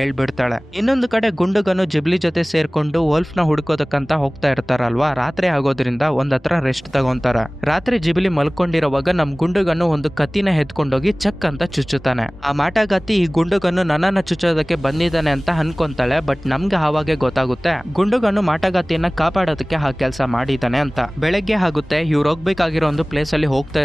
ಹೇಳ್ಬಿಡ್ತಾಳೆ. ಇನ್ನೊಂದು ಕಡೆ ಗುಂಡುಗನು ಜಿಬ್ಲಿ ಜೊತೆ ಸೇರ್ಕೊಂಡು ವೋಲ್ಫ್ನ ಹುಡ್ಕೋದಕ್ಕಂತ ಹೋಗ್ತಾ ಇರ್ತಾರಲ್ವಾ? ರಾತ್ರಿ ಆಗೋದ್ರಿಂದ ಒಂದ್ ಹತ್ರ ರೆಸ್ಟ್ ತಗೊಂತಾರ. ರಾತ್ರಿ ಜಿಬಿಲಿ ಮಲ್ಕೊಂಡಿರುವಾಗ ನಮ್ ಗುಂಡುಗನ್ನು ಒಂದು ಕತ್ತಿನ ಎತ್ಕೊಂಡೋಗಿ ಚಕ್ ಅಂತ ಚುಚ್ಚುತ್ತಾನೆ. ಆ ಮಾಟಗಾತಿ ಈ ಗುಂಡುಗನ್ನು ನನ್ನನ್ನ ಚುಚ್ಚೋದಕ್ಕೆ ಬಂದಿದ್ದಾನೆ ಅಂತ ಅನ್ಕೊಂತಾಳೆ, ಬಟ್ ನಮ್ಗೆ ಆವಾಗೆ ಗೊತ್ತಾಗುತ್ತೆ. ಗುಂಡುಗನ್ನು ಮಾಟಗಾತಿಯನ್ನ ಕಾಪಾಡೋದಕ್ಕೆ ಆ ಕೆಲಸ ಮಾಡಿದ್ದಾನೆ ಅಂತ. ಬೆಳಗ್ಗೆ ಆಗುತ್ತೆ, ಇವ್ರು ಹೋಗ್ಬೇಕಾಗಿರೋ ಒಂದು ಪ್ಲೇಸ್ ಅಲ್ಲಿ ಹೋಗ್ತಾ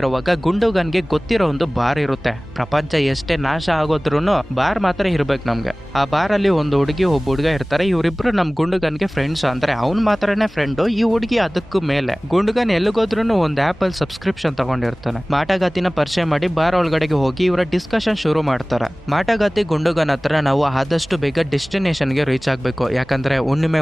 ಇರುವಾಗ ಗುಂಡುಗನ್ಗೆ ಗೊತ್ತಿರೋ ಒಂದು ಬಾರ್ ಇರುತ್ತೆ. ಪ್ರಪಂಚ ಎಷ್ಟೇ ನಾಶ ಆಗೋದ್ರೂ ಬಾರ್ ಮಾತ್ರ ಇರ್ಬೇಕು ನಮ್ಗೆ. ಆ ಬಾರ್ ಅಲ್ಲಿ ಒಂದು ಹುಡುಗಿ, ಒಬ್ಬ ಹುಡುಗ ಇರ್ತಾರೆ. ಇವರಿಬ್ರು ನಮ್ ಗುಂಡುಗನ್ಗೆ ಫ್ರೆಂಡ್ಸ್ ಅಂದ್ರೆ ಅವ್ನ್ ಮಾತ್ರನೇ ಫ್ರೆಂಡ್ ಈ ಹುಡುಗಿ ಅದಕ್ಕೂ ಮೇಲೆ. ಗುಂಡುಗನ್ ಎಲ್ಲಿಗೋದ್ರೂ ಒಂದು ಆಪ್ ಅಲ್ಲಿ ಸಬ್ಸ್ಕ್ರಿಪ್ಷನ್ ತಗೊಂಡಿರ್ತಾನೆ. ಮಾಟಗಾತಿನ ಪರಿಚಯ ಮಾಡಿ ಬಾರ್ ಒಳಗಡೆಗೆ ಹೋಗಿ ಇವರ ಡಿಸ್ಕಷನ್ ಶುರು ಮಾಡ್ತಾರೆ. ಮಾಟಗಾತಿ ಗುಂಡುಗನ್ ಹತ್ರ ನಾವು ಆದಷ್ಟು ಬೇಗ ಡೆಸ್ಟಿನೇಷನ್ಗೆ ರೀಚ್ ಆಗ್ಬೇಕು. ಯಾಕಂದ್ರೆ ಹುಣ್ಣಿಮೆ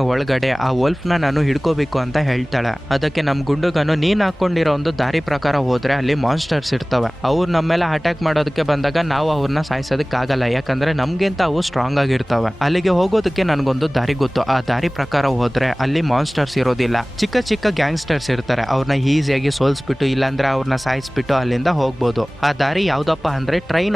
ಒಳಗಡೆ ಆ ವಲ್ಫ್ನ ನಾನು ಹಿಡ್ಕೋಬೇಕು ಅಂತ ಹೇಳ್ತಾಳೆ. ಅದಕ್ಕೆ ನಮ್ ಗುಂಡುಗನು ನೀನ್ ಹಾಕೊಂಡಿರೋ ಒಂದು ದಾರಿ ಪ್ರಕಾರ ಹೋದ್ರೆ ಅಲ್ಲಿ ಮಾನ್ಸ್ಟರ್ಸ್ ಇರ್ತವೆ. ಅವ್ರು ನಮ್ಮ ಮೇಲೆ ಅಟ್ಯಾಕ್ ಮಾಡೋದಕ್ಕೆ ಬಂದಾಗ ನಾವು ಅವ್ರನ್ನ ಸಾಯಿಸೋದಕ್ಕೆ ಆಗಲ್ಲ. ಯಾಕಂದ್ರೆ ನಮಗಿಂತ ಅವು ಸ್ಟ್ರಾಂಗ್ ಆಗಿರ್ತವೆ. ಅಲ್ಲಿಗೆ ಹೋಗೋದಕ್ಕೆ ನನಗೊಂದು ದಾರಿ ಗೊತ್ತು. ಆ ದಾರಿ ಪ್ರಕಾರ ಹೋದ್ರೆ ಅಲ್ಲಿ ಮಾನ್ಸ್ಟರ್ಸ್ ಇರೋದಿಲ್ಲ. ಚಿಕ್ಕ ಚಿಕ್ಕ ಗ್ಯಾಂಗ್ಸ್ಟರ್ಸ್ ಇರ್ತಾರೆ ಅವ್ರನ್ನ ಈಸಿಯಾಗಿ ಸೋಲ್ಸ್ಬಿಟ್ಟು, ಇಲ್ಲಾಂದ್ರೆ ಅವ್ರನ್ನ ಸಾಯಿಸ್ಬಿಟ್ಟು ಅಲ್ಲಿಂದ ಹೋಗ್ಬೋದು. ಆ ದಾರಿ ಯಾವ್ದಪ್ಪ ಅಂದ್ರೆ ಟ್ರೈನ್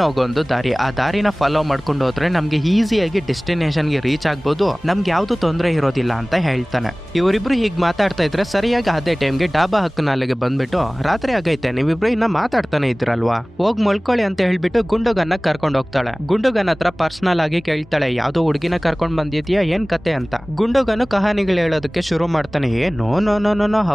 ಹೋಗೋಂದು ದಾರಿ. ಆ ದಾರಿನ ಫಾಲೋ ಮಾಡ್ಕೊಂಡು ಹೋದ್ರೆ ನಮ್ಗೆ ಈಸಿಯಾಗಿ ಡೆಸ್ಟಿನೇಷನ್ಗೆ ರೀಚ್ ಆಗ್ಬೋದು. ನಮ್ಗೆ ಯಾವ್ದು ತೊಂದರೆ ಇರೋದಿಲ್ಲ ಅಂತ ಹೇಳ್ತಾನೆ. ಇವರಿಬ್ರು ಹೀಗೆ ಮಾತಾಡ್ತಾ ಇದ್ರೆ ಸರಿಯಾಗಿ ಅದೇ ಟೈಮ್ಗೆ ಡಾಬಾ ಹಕ್ಕನ ಅಲ್ಲಿಗೆ ಬಂದ್ಬಿಟ್ಟು, ರಾತ್ರಿ ಆಗೈತೆ, ನೀವಿಬ್ರು ಇನ್ನ ಮಾತಾಡ್ತಾನೆ ಇದ್ರಲ್ವಾ ಹೋಗ್ ಮಲ್ಕೊಳ್ಳಿ ಅಂತ ಹೇಳ್ಬಿಟ್ಟು ಗುಂಡುಗನ್ನ ಕರ್ಕೊಂಡು ಹೋಗ್ತಾಳೆ. ಗುಂಡುಗನ್ ಹತ್ರ ಪರ್ಸನಲ್ ಆಗಿ ಕೇಳ್ತಾಳೆ, ಯಾವ್ದೋ ಹುಡುಗಿನ ಕರ್ಕೊಂಡ್ ಬಂದಿದ್ಯಾ? ಏನ್ ಕತೆ? ಅಂತ. ಗುಂಡುಗನು ಕಹಾನಿಗಳು ಹೇಳೋದಕ್ಕೆ ಶುರು ಮಾಡ್ತಾನೆ, ಏ, no no no no no, ಆ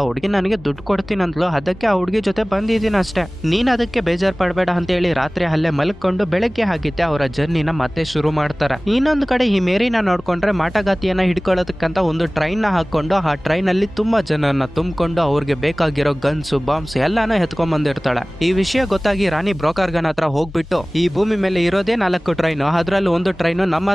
ಹುಡುಗಿನ ನನಗೆ ದುಡ್ಡು ಕೊಡ್ತೀನಂದ್ಲು. ಅದಕ್ಕೆ ಆ ಹುಡುಗಿ ಜೊತೆ ಬಂದಿದ್ದೀನಿ ಅಷ್ಟೇ. ನೀನ್ ಅದಕ್ಕೆ ಬೇಜಾರ್ ಪಡಬೇಡ ಅಂತ ಹೇಳಿ ರಾತ್ರಿ ಅಲ್ಲೇ ಮಲ್ಕೊಂಡು ಬೆಳಗ್ಗೆ ಹಾಕಿದ್ದೆ ಅವರ ಜರ್ನಿನ ಮತ್ತೆ ಶುರು ಮಾಡ್ತಾರೆ. ಇನ್ನೊಂದು ಕಡೆ ಈ ಮೇರಿನ ನೋಡ್ಕೊಂಡ್ರೆ ಮಾಟಗಾತಿಯನ್ನ ಹಿಡ್ಕೊಳ್ಳೋದಕ್ಕಂತ ಒಂದು ಟ್ರೈನ್ನ ಹಾಕೊಂಡು ಆ ಟ್ರೈನ್ ಅಲ್ಲಿ ತುಂಬಾ ಜನರನ್ನ ತುಂಬಿಕೊಂಡು ಅವ್ರಿಗೆ ಬೇಕಾಗಿರೋ ಗನ್ಸ್, ಬಾಂಬ್ಸ್ ಎಲ್ಲಾನು ಎತ್ಕೊಂಡ್ ಬಂದಿರ್ತಾಳೆ. ಈ ವಿಷಯ ಗೊತ್ತಾಗಿ ರಾಣಿ ಬ್ರೋಕರ್ ಗನ್ ಹತ್ರ ಹೋಗ್ಬಿಟ್ಟು, ಈ ಭೂಮಿ ಮೇಲೆ ಇರೋದೇ ನಾಲ್ಕು ಟ್ರೈನ್, ಅದ್ರಲ್ಲಿ ಒಂದು ಟ್ರೈನ್ ನಮ್ಮ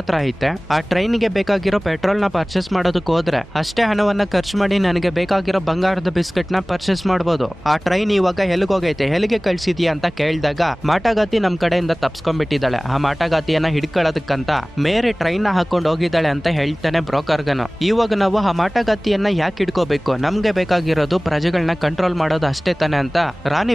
ಹತ್ರ ಐತೆ. ಆ ಟ್ರೈನ್ಗೆ ಬೇಕಾಗಿರೋ ಪೆಟ್ರೋಲ್ನ ಪರ್ಚೇಸ್ ಮಾಡೋದಕ್ಕೆ ಹೋದ್ರೆ ಅಷ್ಟೇ ಹಣವನ್ನ ಖರ್ಚು ಮಾಡಿ ನನಗೆ ಬೇಕಾಗಿರೋ ಬಂಗಾರದ ಬಿಸ್ಕೆಟ್ ನ ಪರ್ಚೇಸ್ ಮಾಡ್ಬೋದು. ಆ ಟ್ರೈನ್ ಇವಾಗ ಎಲ್ಲಿಗೋಗೈತೆ, ಎಲ್ಲಿಗೆ ಕಳ್ಸಿದ್ಯಾ ಅಂತ ಕೇಳಿದಾಗ ಮಾಟಗಾತಿ ನಮ್ ಕಡೆಯಿಂದ ತಪ್ಸ್ಕೊಂಡ್ಬಿಟ್ಟಿದ್ದಾಳೆ. ಆ ಮಾಟಗಾತಿಯನ್ನ ಹಿಡ್ಕೊಳ್ಳೋದಕ್ಕಂತ ಮೇರೆ ಟ್ರೈನ್ನ ಹಾಕೊಂಡು ಹೋಗಿದ್ದಾಳೆ ಅಂತ ಹೇಳ್ತಾನೆ ಬ್ರೋಕರ್ಗನು ಇವಾಗ ನಾವು ಆ ಮಾಟಗಾತಿಯನ್ನ ಯಾಕೆ ಹಿಡ್ಕೋಬೇಕು? ನಮ್ಗೆ ಬೇಕಾಗಿರೋದು ಪ್ರಜೆಗಳನ್ನ ಕಂಟ್ರೋಲ್ ಮಾಡೋದು ಅಷ್ಟೇ ತಾನೆ ಅಂತ ರಾಣಿ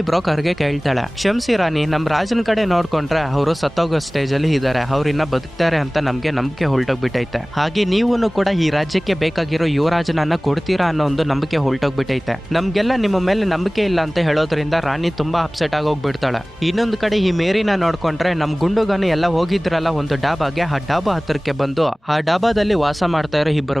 ಬ್ರೋಕರ್ಗೆ ಕೇಳ್ತಾಳೆ. ಕ್ಷಮಿಸಿ ರಾಣಿ, ನಮ್ ರಾಜನ ಕಡೆ ನೋಡ್ಕೊಂಡ್ರೆ ಅವರು ಸತ್ತೋಗೋ ಸ್ಟೇಜ್ ಅಲ್ಲಿ ಇದಾರೆ. ಅವ್ರಿನ್ನ ಬದುಕ್ತಾರೆ ಅಂತ ನಮ್ಗೆ ನಂಬಿಕೆ ಹೊಲ್ಟೋಗ್ಬಿಟ್ಟೈತೆ ಹಾಗೆ ನೀವು ಕೂಡ ಈ ರಾಜ್ಯಕ್ಕೆ ಬೇಕಾಗಿರೋ ಯುವರಾಜನನ್ನ ಕೊಡ್ತೀರಾ ಅನ್ನೋ ಒಂದು ನಂಬಿಕೆ ಹೊಲ್ಟೋಗ್ಬಿಟ್ಟೈತೆ ನಮ್ಗೆಲ್ಲ ನಿಮ್ಮ ಮೇಲೆ ನಂಬಿಕೆ ಇಲ್ಲ ಅಂತ ಹೇಳೋದ್ರಿಂದ ರಾಣಿ ತುಂಬಾ ಅಪ್ಸೆಟ್ ಆಗೋಗ್ಬಿಡ್ತಾಳೆ ಇನ್ನೊಂದು ಕಡೆ ಈ ಮೇರಿನ ನೋಡ್ಕೊಂಡ್ರೆ ನಮ್ ಗುಂಡುಗನು ಎಲ್ಲ ಹೋಗಿದ್ರಲ್ಲ ಒಂದು ಡಾಬಾಗೆ, ಆ ಡಾಬಾ ಹತ್ತಿರಕ್ಕೆ ಬಂದು ಆ ಡಾಬಾದಲ್ಲಿ ವಾಸ ಮಾಡ್ತಾ ಇರೋ ಇಬ್ಬರು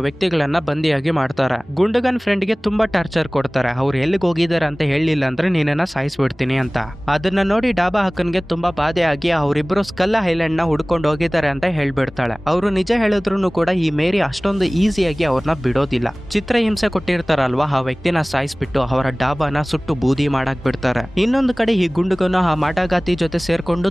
ವ್ಯಕ್ತಿಗಳನ್ನ ಬಂದಿಯಾಗಿ ಮಾಡ್ತಾರೆ. ಗುಂಡುಗನ್ ಫ್ರೆಂಡ್ಗೆ ತುಂಬಾ ಟಾರ್ಚರ್ ಕೊಡ್ತಾರೆ. ಅವ್ರು ಎಲ್ಲಿಗೆ ಹೋಗಿದ್ದಾರೆ ಅಂತ ಹೇಳಿಲ್ಲ ಅಂದ್ರೆ ನೀನನ್ನ ಸಾಯಿಸ್ಬಿಡ್ತೀನಿ ಅಂತ. ಅದನ್ನ ನೋಡಿ ಡಾಬಾ ಹಕ್ಕನ್ಗೆ ತುಂಬಾ ಬಾಧೆ ಆಗಿ ಅವರಿಬ್ರು ಸ್ಕಲ್ಲ ಹೈಲ್ಯಾಂಡ್ನ ಹುಡ್ಕೊಂಡು ಹೋಗಿದ್ದಾರೆ ಅಂತ ಹೇಳ್ಬಿಡ್ತಾಳೆ. ಅವರು ನಿಜ ಹೇಳಿದ್ರು ಕೂಡ ಈ ಮೇರಿ ಅಷ್ಟೊಂದು ಈಸಿಯಾಗಿ ಅವ್ರನ್ನ ಬಿಡೋದಿಲ್ಲ. ಚಿತ್ರ ಹಿಂಸೆ ಕೊಟ್ಟಿರ್ತಾರಲ್ವಾ ಆ ವ್ಯಕ್ತಿನ ಸಾಯಿಸ್ಬಿಟ್ಟು ಅವರ ಡಾಬಾನ ಸುಟ್ಟು ಬೂದಿ ಮಾಡಕ್ ಬಿಡ್ತಾರೆ ಇನ್ನೊಂದು ಕಡೆ ಈ ಗುಂಡುಗನು ಆ ಮಾಟಗಾತಿ ಜೊತೆ ಸೇರ್ಕೊಂಡು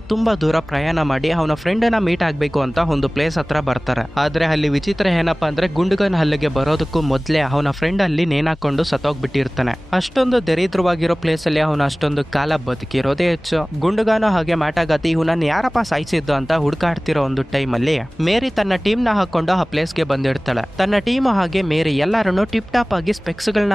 ತುಂಬಾ ದೂರ ಪ್ರಯಾಣ ಮಾಡಿ ಅವನ ಫ್ರೆಂಡ್ನ ಮೀಟ್ ಆಗ್ಬೇಕು ಅಂತ ಒಂದು ಪ್ಲೇಸ್ ಹತ್ರ ಬರ್ತಾರೆ. ಆದ್ರೆ ಅಲ್ಲಿ ವಿಚಿತ್ರ ಏನಪ್ಪಾ ಅಂದ್ರೆ ಗುಂಡುಗನ್ ಹಲ್ಲಿಗೆ ಬರೋದಕ್ಕೂ ಮೊದ್ಲೇ ಅವನ ಫ್ರೆಂಡ್ ಅಲ್ಲಿ ನೇಣಾಕೊಂಡು ಸತ್ತೋಗ್ಬಿಟ್ಟಿರ್ತಾನೆ. ಅಷ್ಟೊಂದು ದರಿದ್ರವಾಗಿರೋ ಪ್ಲೇಸ್ ಅಲ್ಲಿ ಅವನ ಅಷ್ಟೊಂದು ಕಾಲ ಬದುಕಿರೋದೇ ಹೆಚ್ಚು. ಗುಂಡುಗಾನು ಹಾಗೆ ಮಾಟಗಾತಿ ಇವನನ್ನ ಯಾರಪ್ಪ ಸಾಯಿಸಿದ್ದು ಅಂತ ಹುಡುಕಾಡ್ತಿರೋ ಒಂದು ಟೈಮ್ ಅಲ್ಲಿ ಮೇರಿ ತನ್ನ ಟೀಮ್ನ ಹಾಕೊಂಡು ಆ ಪ್ಲೇಸ್ಗೆ ಬಂದಿರ್ತಾಳೆ. ತನ್ನ ಟೀಮ್ ಹಾಗೆ ಮೇರಿ ಎಲ್ಲರನ್ನು ಟಿಪ್ ಟಾಪ್ ಆಗಿ ಸ್ಪೆಕ್ಸ್ ಗಳನ್ನ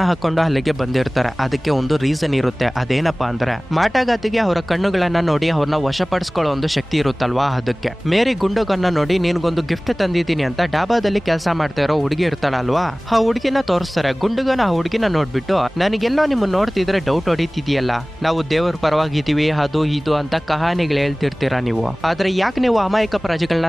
ಹಾಕೊಂಡು ಅಲ್ಲಿಗೆ ಬಂದಿರ್ತಾರೆ ಅದಕ್ಕೆ ಒಂದು ರೀಸನ್ ಇರುತ್ತೆ. ಅದೇನಪ್ಪಾ ಅಂದ್ರೆ, ಮಾಟಗಾತಿಗೆ ಅವರ ಕಣ್ಣುಗಳನ್ನ ನೋಡಿ ಅವ್ರನ್ನ ವಶಪಡಿಸ್ಕೊಳ್ಳೋ ಒಂದು ಶಕ್ತಿ ಇರುತ್ತಲ್ವಾ ಅದಕ್ಕೆ. ಮೇರಿ ಗುಂಡುಗನ್ನ ನೋಡಿ, ನಿನ್ಗೊಂದು ಗಿಫ್ಟ್ ತಂದಿದ್ದೀನಿ ಅಂತ ಡಾಬಾದಲ್ಲಿ ಕೆಲಸ ಮಾಡ್ತಾ ಇರೋ ಹುಡುಗಿ ಇರ್ತಾಳಲ್ವಾ? ಆ ಹುಡುಗಿನ ತೋರಿಸ್ತಾರೆ. ಗುಂಡುಗನ ಆ ಹುಡುಗಿನ ನೋಡ್ಬಿಟ್ಟು, ನನಗೆಲ್ಲ ನಿಮ್ಮ ನೋಡ್ತಿದ್ರೆ ಡೌಟ್ ಹೊಡಿತಿದೆಯಲ್ಲ. ನಾವು ದೇವರ ಪರವಾಗಿದ್ದೀವಿ, ಅದು ಇದು ಅಂತ ಕಹಾನಿಗಳು ಹೇಳ್ತಿರ್ತೀರಾ ನೀವು? ಆದ್ರೆ ಯಾಕೆ ನೀವು ಅಮಾಯಕ ಪ್ರಜೆಗಳನ್ನ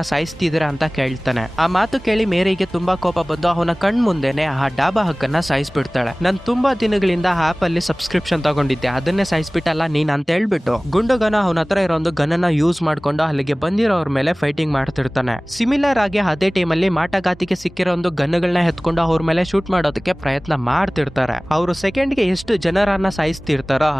ಸಾಯಿಸ್ತಿದ್ದೀರಾ ಅಂತ ಕೇಳ್ತಾನೆ. ಆ ಮಾತು ಕೇಳಿ ಮೇರಿಗೆ ತುಂಬಾ ಕೋಪ ಬಂದು ಅವನ ಕಣ್ ಮುಂದೆನೆ ಆ ಡಾಬಾ ಹಕ್ಕನ್ನ ಸಾಯಿಸ್ಬಿಡ್ತಾಳೆ. ನನ್ ತುಂಬಾ ದಿನಗಳಿಂದ ಆಪ್ ಅಲ್ಲಿ ಸಬ್ಸ್ಕ್ರಿಪ್ಷನ್ ತಗೊಂಡಿದ್ದೆ. ಅದನ್ನೇ ಸಾಯಿಸ್ಬಿಟ್ಟಲ್ಲ ನೀನ್ ಅಂತ ಹೇಳ್ಬಿಟ್ಟು. ಗುಂಡುಗನ ಅವನ ಹತ್ರ ಇರೋ ಒಂದು ಗನ್ನ ಯೂಸ್ ಮಾಡ್ಕೊಂಡು ಅಲ್ಲಿಗೆ ಬಂದಿರೋ ಅವ್ರ ಮೇಲೆ ಫೈಟಿಂಗ್ ಮಾಡ್ತಿರ್ತಾನೆ. ಸಿಮಿಲರ್ ಆಗಿ ಅದೇ ಟೈಮಲ್ಲಿ ಮಾಟಗಾತಿಗೆ ಸಿಕ್ಕಿರೋ ಒಂದು ಗನ್ಗಳನ್ನ ಎತ್ಕೊಂಡು ಅವ್ರ ಮೇಲೆ ಶೂಟ್ ಮಾಡೋದಕ್ಕೆ ಪ್ರಯತ್ನ ಮಾಡ್ತಿರ್ತಾರೆ. ಅವರು ಸೆಕೆಂಡ್ಗೆ ಎಷ್ಟು ಜನರನ್ನ ಸಾಯಿಸ್ತಿರ್ತಾರೋ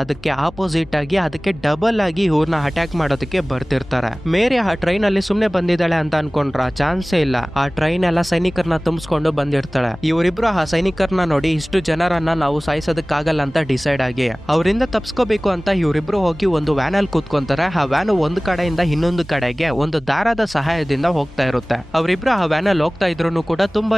ಅದಕ್ಕೆ ಆಪೋಸಿಟ್ ಆಗಿ ಅದಕ್ಕೆ ಡಬಲ್ ಆಗಿ ಇವ್ರನ್ನ ಅಟ್ಯಾಕ್ ಮಾಡೋದಕ್ಕೆ ಬರ್ತಿರ್ತಾರೆ. ಮೇರಿ ಆ ಟ್ರೈನ್ ಅಲ್ಲಿ ಸುಮ್ನೆ ಬಂದಿದ್ದಾಳೆ ಅಂತ ಅನ್ಕೊಂಡ್ರ ಚಾನ್ಸೇ ಇಲ್ಲ. ಆ ಟ್ರೈನ್ ಎಲ್ಲ ಸೈನಿಕರನ್ನ ತುಂಬಿಸ್ಕೊಂಡು ಬಂದಿರ್ತಾಳೆ. ಇವರಿಬ್ರು ಆ ಸೈನಿಕರನ್ನ ನೋಡಿ ಇಷ್ಟು ಜನರನ್ನ ನಾವು ಸಾಯಿಸೋದಕ್ಕಾಗಲ್ಲ ಅಂತ ಡಿಸೈಡ್ ಆಗಿ, ಅವರಿಂದ ತಪ್ಸ್ಕೋಬೇಕು ಅಂತ ಇವರಿಬ್ರು ಹೋಗಿ ಒಂದು ವ್ಯಾನಲ್ಲಿ ಕೂತ್ಕೊಂತಾರೆ. ಆ ವ್ಯಾನ್ ಒಂದು ಕಡೆಯಿಂದ ಇನ್ನೊಂದು ಕಡೆಗೆ ಒಂದು ದಾರದ ಸಹಾಯದಿಂದ ಹೋಗ್ತಾ ಇರುತ್ತೆ. ಅವರಿಬ್ರು ಆ ವ್ಯಾನಲ್ಲಿ ಹೋಗ್ತಾ ಇದ್ರು ಕೂಡ ತುಂಬಾ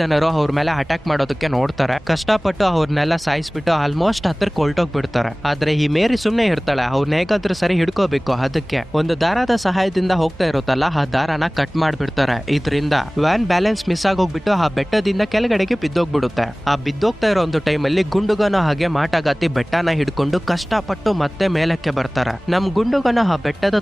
ಜನರು ಅವ್ರ ಮೇಲೆ ಅಟ್ಯಾಕ್ ಮಾಡೋದಕ್ಕೆ ನೋಡ್ತಾರೆ. ಕಷ್ಟಪಟ್ಟು ಅವ್ರನ್ನೆಲ್ಲ ಸಾಯಿಸ್ಬಿಟ್ಟು ಆಲ್ಮೋಸ್ಟ್ ಹತ್ರಕ್ಕೆ ಹೊಲ್ಟೋಗ್ಬಿಡ್ತಾರೆ ಆದ್ರೆ ಈ ಮೇರಿ ಸುಮ್ನೆ ಇರ್ತಾಳೆ ಅವ್ರನ್ನ ಹೇಗಾದ್ರೂ ಸರಿ ಹಿಡ್ಕೋಬೇಕು. ಅದಕ್ಕೆ ಒಂದು ದಾರದ ಸಹಾಯದಿಂದ ಹೋಗ್ತಾ ಇರುತ್ತಲ್ಲ, ಆ ದಾರನ ಕಟ್ ಮಾಡ್ಬಿಡ್ತಾರೆ. ಇದರಿಂದ ವ್ಯಾನ್ ಬ್ಯಾಲೆನ್ಸ್ ಮಿಸ್ ಆಗೋಗ್ಬಿಟ್ಟು ಆ ಬೆಟ್ಟದಿಂದ ಕೆಳಗಡೆಗೆ ಬಿದ್ದೋಗ್ಬಿಡುತ್ತೆ. ಆ ಬಿದ್ದೋಗ್ತಾ ಇರೋ ಒಂದು ಟೈಮಲ್ಲಿ ಗುಂಡುಗನ ಹಾಗೆ ಮಾಟಗಾತಿ ಬೆಟ್ಟನ ಹಿಡ್ಕೊಂಡು ಕಷ್ಟಪಟ್ಟು ಮತ್ತೆ ಮೇಲಕ್ಕೆ ಬರ್ತಾರೆ. ನಮ್ ಗುಂಡುಗನ ಆ ಬೆಟ್ಟದ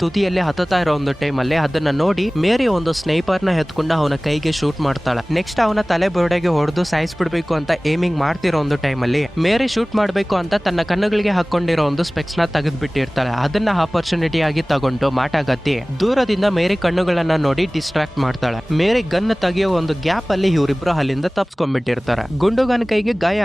ತುದಿಯಲ್ಲಿ ಹತ್ತತಾ ಇರೋ ಒಂದು ಟೈಮಲ್ಲಿ ಅದನ್ನ ನೋಡಿ ಮೇರಿ ಒಂದು ಸ್ನೈಪರ್ನ ಎತ್ಕೊಂಡು ಅವನ ಕೈಗೆ ಶೂಟ್ ಮಾಡ್ತಾಳೆ. ನೆಕ್ಸ್ಟ್ ಅವನ ತಲೆ ಬುರುಡೆಗೆ ಹೊಡೆದು ಸಾಯಿಸ್ಬಿಡ್ಬೇಕು ಅಂತ ಏಮಿಂಗ್ ಮಾಡ್ತಿರೋ ಒಂದು ಟೈಮಲ್ಲಿ ಮೇರಿ ಶೂಟ್ ಮಾಡ್ಬೇಕು ಅಂತ ತನ್ನ ಕಣ್ಣುಗಳಿಗೆ ಹಾಕೊಂಡಿರೋ ಒಂದು ಸ್ಪೆಕ್ಸ್ನ ತೆಗೆದ್ಬಿಟ್ಟಿರ್ತಾಳೆ. ಅದನ್ನ ಆಪರ್ಚುನಿಟಿ ಆಗಿ ತಗೊಂಡು ಮಾಟಗತ್ತಿ ದೂರದಿಂದ ಮೇರಿ ಕಣ್ಣುಗಳನ್ನ ನೋಡಿ ಡಿಸ್ಟ್ರಾಕ್ಟ್ ಮಾಡ್ತಾಳೆ. ಮೇರಿ ಗನ್ ತೆಗೆಯೋ ಒಂದು ಗ್ಯಾಪ್ ಅಲ್ಲಿ ಇವರಿಬ್ರು ಅಲ್ಲಿಂದ ತಪ್ಸ್ಕೊಂಡ್ಬಿಟ್ಟಿರ್ತಾರೆ. ಗುಂಡುಗನ್ ಕೈಗೆ ಗಾಯ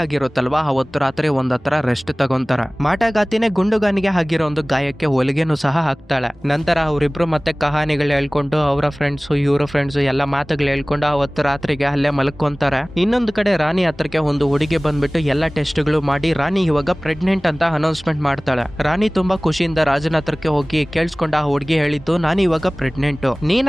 ಆಗಿರುತ್ತಲ್ವಾ? ಅವತ್ತು ರಾತ್ರಿ ಒಂದ್ ಹತ್ರ ರೆಸ್ಟ್ ತಗೊಂತಾರ. ಮಾಟಗಾತಿನೇ ಗುಂಡುಗಾನಿಗೆ ಆಗಿರೋ ಒಂದು ಗಾಯಕ್ಕೆ ಹೊಲಿಗೆನು ಸಹ ಹಾಕ್ತಾಳೆ. ನಂತರ ಅವರಿಬ್ರು ಮತ್ತೆ ಕಹಾನಿಗಳು ಹೇಳ್ಕೊಂಡು ಅವರ ಫ್ರೆಂಡ್ಸ್ ಇವ್ರ ಫ್ರೆಂಡ್ಸ್ ಎಲ್ಲ ಮಾತುಗಳು ಹೇಳ್ಕೊಂಡು ಅವತ್ತು ರಾತ್ರಿಗೆ ಅಲ್ಲೇ ಮಲ್ಕೊಂತಾರೆ. ಇನ್ನೊಂದು ಕಡೆ ರಾಣಿ ಹತ್ರಕ್ಕೆ ಒಂದು ಹುಡುಗಿ ಬಂದ್ಬಿಟ್ಟು ಎಲ್ಲ ಟೆಸ್ಟ್ಗಳು ಮಾಡಿ ರಾಣಿ ಇವಾಗ ಪ್ರೆಗ್ನೆಂಟ್ ಅಂತ ಅನೌನ್ಸ್ಮೆಂಟ್ ಮಾಡ್ತಾಳೆ. ರಾಣಿ ತುಂಬಾ ಖುಷಿಯಿಂದ ರಾಜನ ಹತ್ರಕ್ಕೆ ಹೋಗಿ ಕೇಳಿಸ್ಕೊಂಡ ಆ ಹುಡುಗಿ ಹೇಳಿದ್ದು, ನಾನು ಇವಾಗ ಪ್ರೆಗ್ನೆಂಟ್ ನೀನ್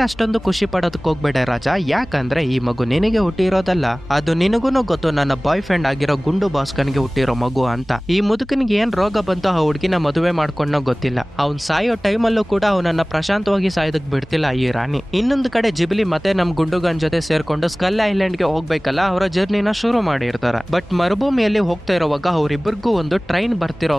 ಅಷ್ಟೊಂದು ಖುಷಿ ಪಡೋದಕ್ಕೆ ಹೋಗ್ಬೇಡ ರಾಜ. ಯಾಕಂದ್ರೆ ಈ ಮಗು ನಿನಗೆ ಹುಟ್ಟಿರೋದಲ್ಲ. ಅದು ನಿನಗೂನು ಗೊತ್ತು. ನನ್ನ ಬಾಯ್ ಫ್ರೆಂಡ್ ಆಗಿರೋ ಗುಂಡು ಬಾಸ್ಕನ್ಗೆ ಹುಟ್ಟಿರೋ ಅಂತ. ಈ ಮುದುಕನಿಗೆ ಏನ್ ರೋಗ ಬಂತು ಆ ಹುಡುಗಿನ ಮದುವೆ ಮಾಡ್ಕೊಂಡೋ ಗೊತ್ತಿಲ್ಲ. ಅವ್ನ್ ಸಾಯೋ ಟೈಮಲ್ಲೂ ಕೂಡ ಅವನನ್ನ ಪ್ರಶಾಂತವಾಗಿ ಸಾಯೋದಕ್ ಬಿಡ್ತಿಲ್ಲ ಈ ರಾಣಿ. ಇನ್ನೊಂದು ಕಡೆ ಜಿಬ್ಲಿ ಮತ್ತೆ ನಮ್ ಗುಂಡುಗನ್ ಜೊತೆ ಸೇರ್ಕೊಂಡು ಸ್ಕಲ್ ಐಲ್ಯಾಂಡ್ಗೆ ಹೋಗ್ಬೇಕಲ್ಲ, ಅವರ ಜರ್ನಿನ ಶುರು ಮಾಡಿರ್ತಾರ. ಬಟ್ ಮರುಭೂಮಿಯಲ್ಲಿ ಹೋಗ್ತಾ ಇರುವಾಗ ಅವರಿಬ್ಬರಿಗೂ ಒಂದು ಟ್ರೈನ್ ಬರ್ತಿರೋ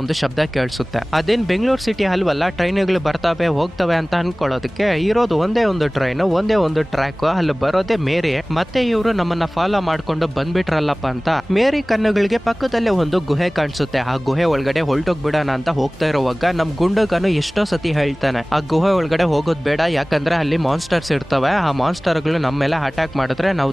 ಒಂದು ಶಬ್ದ ಕೇಳಿಸುತ್ತೆ. ಅದೇನ್ ಬೆಂಗಳೂರು ಸಿಟಿ ಅಲ್ವಲ್ಲ, ಟ್ರೈನ್ಗಳು ಬರ್ತಾವೆ, ಹೋಗ್ತವೆ ಅಂತ ಅನ್ಕೊಳ್ಳೋದಕ್ಕೆ ಇರೋದು ಒಂದೇ ಒಂದು ಟ್ರೈನ್, ಒಂದೇ ಒಂದು ಟ್ರ್ಯಾಕ್, ಅಲ್ಲಿ ಬರೋದೇ ಮೇರಿ. ಮತ್ತೆ ಇವರು ನಮ್ಮನ್ನ ಫಾಲೋ ಮಾಡ್ಕೊಂಡು ಬಂದ್ಬಿಟ್ರಲ್ಲಪ್ಪ ಅಂತ ಮೇರಿ ಕಣ್ಣುಗಳಿಗೆ ಪಕ್ಕದಲ್ಲೇ ಒಂದು ಗುಹೆ ಗುಹೆ ಕಾಣಿಸುತ್ತೆ. ಆ ಗುಹೆ ಒಳಗಡೆ ಹೊಲ್ಟೋಗ್ಬಿಡೋಣ ಅಂತ ಹೋಗ್ತಾ ಇರುವಾಗ ನಮ್ ಗುಂಡಗನು ಎಷ್ಟೋ ಸತಿ ಹೇಳ್ತಾನೆ, ಆ ಗುಹೆ ಒಳಗಡೆ ಹೋಗೋದ್ ಬೇಡ, ಯಾಕಂದ್ರೆ ಅಲ್ಲಿ ಮಾನ್ಸ್ಟರ್ಸ್ ಇರ್ತವೆ. ಆ ಮಾನ್ಸ್ಟರ್ಗಳು ನಮ್ಮ ಮೇಲೆ ಅಟ್ಯಾಕ್ ಮಾಡಿದ್ರೆ ನಾವು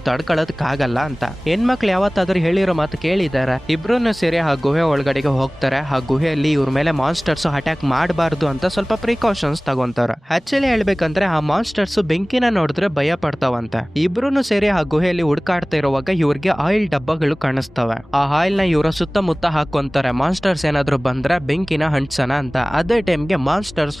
ತಡ್ಕೊಳ್ಳೋದಕ್ಕಾಗಲ್ಲ ಅಂತ. ಹೆಣ್ಮಕ್ಳು ಯಾವತ್ತಾದ್ರೂ ಹೇಳಿರೋ ಮಾತು ಕೇಳಿದ್ದಾರೆ ಇಬ್ರು ಸೇರಿ ಆ ಗುಹೆ ಒಳಗಡೆಗೆ ಹೋಗ್ತಾರೆ. ಆ ಗುಹೆಯಲ್ಲಿ ಇವ್ರ ಮೇಲೆ ಮಾನ್ಸ್ಟರ್ಸ್ ಅಟ್ಯಾಕ್ ಮಾಡಬಾರ್ದು ಅಂತ ಸ್ವಲ್ಪ ಪ್ರಿಕಾಷನ್ಸ್ ತಗೊಂತಾರೆ. ಆಕ್ಚುಲಿ ಹೇಳ್ಬೇಕಂದ್ರೆ ಆ ಮಾನ್ಸ್ಟರ್ಸ್ ಬೆಂಕಿನ ನೋಡಿದ್ರೆ ಭಯ ಪಡ್ತಾವಂತ. ಇಬ್ರು ಸೇರಿ ಆ ಗುಹೆಯಲ್ಲಿ ಹುಡ್ಕಾಡ್ತಾ ಇರುವಾಗ ಇವ್ರಿಗೆ ಆಯಿಲ್ ಡಬ್ಬಗಳು ಕಾಣಿಸ್ತವೆ. ಆ ಆಯಿಲ್ನ ಇವರ ಸುತ್ತಮುತ್ತ ಹಾಕೊಂತಾರೆ. ಮಾನ್ಸ್ಟರ್ಸ್ ಏನಾದ್ರು ಬಂದ್ರೆ ಬೆಂಕಿನ ಹಂಟ್ಸನ ಅಂತ. ಅದೇ ಟೈಮ್ಗೆ ಮಾನ್ಸ್ಟರ್ಸ್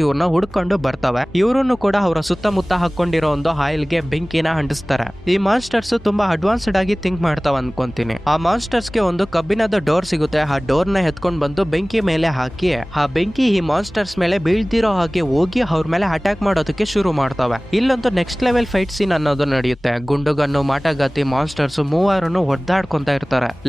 ಇವ್ರನ್ನ ಹುಡ್ಕೊಂಡು ಬರ್ತವೆ. ಇವ್ರನ್ನು ಕೂಡ ಅವರ ಸುತ್ತಮುತ್ತ ಹಾಕೊಂಡಿರೋ ಒಂದು ಆಯಿಲ್ಗೆ ಬೆಂಕಿನ ಹಂಟಿಸ್ತಾರೆ ಈ ಮಾನ್ಸ್ಟರ್ಸ್ ತುಂಬಾ ಅಡ್ವಾನ್ಸ್ಡ್ ಆಗಿ ಥಿಂಕ್ ಮಾಡ್ತಾವ ಅನ್ಕೊಂತೀನಿ. ಆ ಮಾನ್ಸ್ಟರ್ಸ್ಗೆ ಒಂದು ಕಬ್ಬಿಣದ ಡೋರ್ ಸಿಗುತ್ತೆ. ಆ ಡೋರ್ನ ಎತ್ಕೊಂಡ್ ಬಂದು ಬೆಂಕಿ ಮೇಲೆ ಹಾಕಿ, ಆ ಬೆಂಕಿ ಈ ಮಾನ್ಸ್ಟರ್ಸ್ ಮೇಲೆ ಬೀಳ್ದಿರೋ ಹಾಗೆ ಹೋಗಿ ಅವ್ರ ಮೇಲೆ ಅಟ್ಯಾಕ್ ಮಾಡೋದಕ್ಕೆ ಶುರು ಮಾಡ್ತವೆ. ಇಲ್ಲೊಂದು ನೆಕ್ಸ್ಟ್ ಲೆವೆಲ್ ಫೈಟ್ ಸೀನ್ ಅನ್ನೋದು ನಡೆಯುತ್ತೆ. ಗುಂಡುಗನ್ನು, ಮಾಟಗಾತಿ ಮಾನ್ಸ್ಟರ್ಸ್ ಮೂವರನ್ನು ಒದ್ದಾಡ್ಕೊಂತ ಇರ್ತಾರೆ.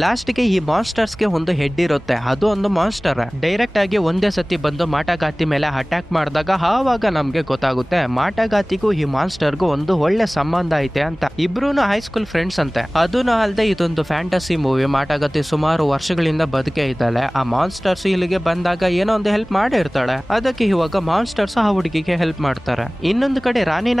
ಲಾಸ್ಟ್ಗೆ ಈ ಮಾನ್ಸ್ಟರ್ಸ್ಗೆ ಒಂದು ಇರುತ್ತೆ ಅದು ಒಂದು ಮಾನ್ಸ್ಟರ್ ಡೈರೆಕ್ಟ್ ಆಗಿ ಒಂದೇ ಸತಿ ಬಂದು ಮಾಟಗಾತಿ ಮೇಲೆ ಅಟ್ಯಾಕ್ ಮಾಡಿದಾಗ ಆವಾಗ ನಮ್ಗೆ ಗೊತ್ತಾಗುತ್ತೆ, ಮಾಟಗಾತಿಗೂ ಈ ಮಾನ್ಸ್ಟರ್ಗೂ ಒಂದು ಒಳ್ಳೆ ಸಂಬಂಧ ಐತೆ ಅಂತ. ಇಬ್ರು ಹೈಸ್ಕೂಲ್ ಫ್ರೆಂಡ್ಸ್ ಅಂತೆ. ಅದನ್ನು ಅಲ್ಲದೆ ಇದೊಂದು ಫ್ಯಾಂಟಸಿ ಮೂವಿ ಮಾಟಗಾತಿ ಸುಮಾರು ವರ್ಷಗಳಿಂದ ಬದುಕೆ ಇದ್ದಾಳೆ. ಆ ಮಾನ್ಸ್ಟರ್ಸ್ ಇಲ್ಲಿಗೆ ಬಂದಾಗ ಏನೋ ಒಂದು ಹೆಲ್ಪ್ ಮಾಡಿರ್ತಾಳೆ. ಅದಕ್ಕೆ ಇವಾಗ ಮಾನ್ಸ್ಟರ್ಸ್ ಆ ಹುಡುಗಿಗೆ ಹೆಲ್ಪ್ ಮಾಡ್ತಾರೆ. ಇನ್ನೊಂದು ಕಡೆ ರಾಣಿನ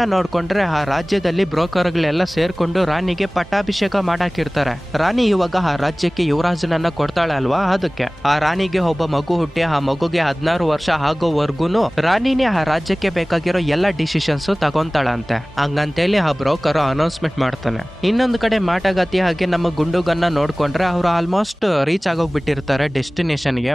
ನೋಡ್ಕೊಂಡ್ರೆ ಆ ರಾಜ್ಯದಲ್ಲಿ ಬ್ರೋಕರ್ಗಳೆಲ್ಲ ಸೇರ್ಕೊಂಡು ರಾಣಿಗೆ ಪಟ್ಟಾಭಿಷೇಕ ಮಾಡಾಕಿರ್ತಾರೆ. ರಾಣಿ ಇವಾಗ ಆ ರಾಜ್ಯಕ್ಕೆ ಯುವರಾಜನನ್ನ ಕೊಡ್ತಾಳೆ ಅಲ್ವಾ ಅದಕ್ಕೆ ಆ ರಾಣಿಗೆ ಒಬ್ಬ ಮಗು ಹುಟ್ಟಿ, ಆ ಮಗುಗೆ ಹದಿನಾರು ವರ್ಷ ಆಗೋವರೆಗೂ ರಾಣಿನೇ ಆ ರಾಜ್ಯಕ್ಕೆ ಬೇಕಾಗಿರೋ ಎಲ್ಲ ಡಿಸಿಷನ್ಸ್ ತಗೊಂತಾಳಂತೆ. ಹಂಗಂತೇಳಿ ಆ ಬ್ರೋಕರ್ ಅನೌನ್ಸ್ಮೆಂಟ್ ಮಾಡ್ತಾನೆ. ಇನ್ನೊಂದು ಕಡೆ ಮಾಟಗಾತಿ ಹಾಗೆ ನಮ್ಮ ಗುಂಡುಗನ್ನ ನೋಡ್ಕೊಂಡ್ರೆ ಅವ್ರು ಆಲ್ಮೋಸ್ಟ್ ರೀಚ್ ಆಗೋಗ್ಬಿಟ್ಟಿರ್ತಾರೆ ಡೆಸ್ಟಿನೇಷನ್ಗೆ.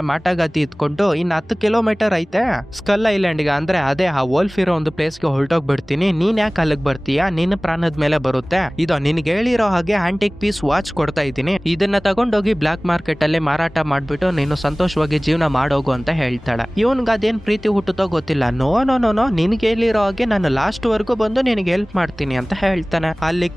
ಮಾಟಗಾತಿ ಇದ್ಕೊಂಡು ಇನ್ನು ಹತ್ತು ಕಿಲೋಮೀಟರ್ ಐತೆ. ಸ್ಕಲ್ ಐಲ್ಯಾಂಡ್ಗೆ ಅಂದ್ರೆ ಅದೇ ಆ ವೋಲ್ಫ್ ಇರೋ ಒಂದು ಪ್ಲೇಸ್ಗೆ ಹೊರಟೋಗ್ಬಿಡ್ತೀನಿ. ನೀನ್ ಯಾಕೆ ಅಲ್ಲಿಗೆ ಬರ್ತೀಯಾ? ನಿನ್ನ ಪ್ರಾಣದ ಮೇಲೆ ಬರುತ್ತೆ. ಇದು ನಿನ್ಗೆ ಹೇಳಿರೋ ಹಾಗೆ ಆಂಟಿಕ್ ಪೀಸ್ ವಾಚ್ ಕೊಡ್ತಾ ಇದ್ದೀನಿ. ಇದನ್ನ ತಗೊಂಡೋಗಿ ಬ್ಲಾಕ್ ಮಾರ್ಕೆಟ್ ಅಲ್ಲಿ ಮಾರಾಟ ಮಾಡ್ಬಿಟ್ಟು ನೀನು ಸಂತೋಷವಾಗಿ ಜೀವನ ಮಾಡೋಗು ಅಂತ ಹೇಳ್ತಾಳೆ. ಇವನ್ಗೆ ಅದೇನ್ ಪ್ರೀತಿ ಹುಟ್ಟುತ್ತೋ ಗೊತ್ತಿಲ್ಲ. ನೋ ನೋ ನೋ ನೋ, ನಿನ್ಗೆ ಹೇಳಿರೋ ಹಾಗೆ ನಾನು ಲಾಸ್ಟ್ ವರ್ಗೂ ಬಂದು ನಿನಗೆ ಹೆಲ್ಪ್ ಮಾಡ್ತೀನಿ ಅಂತ ಹೇಳ್ತಾನೆ. ಅಲ್ಲಿ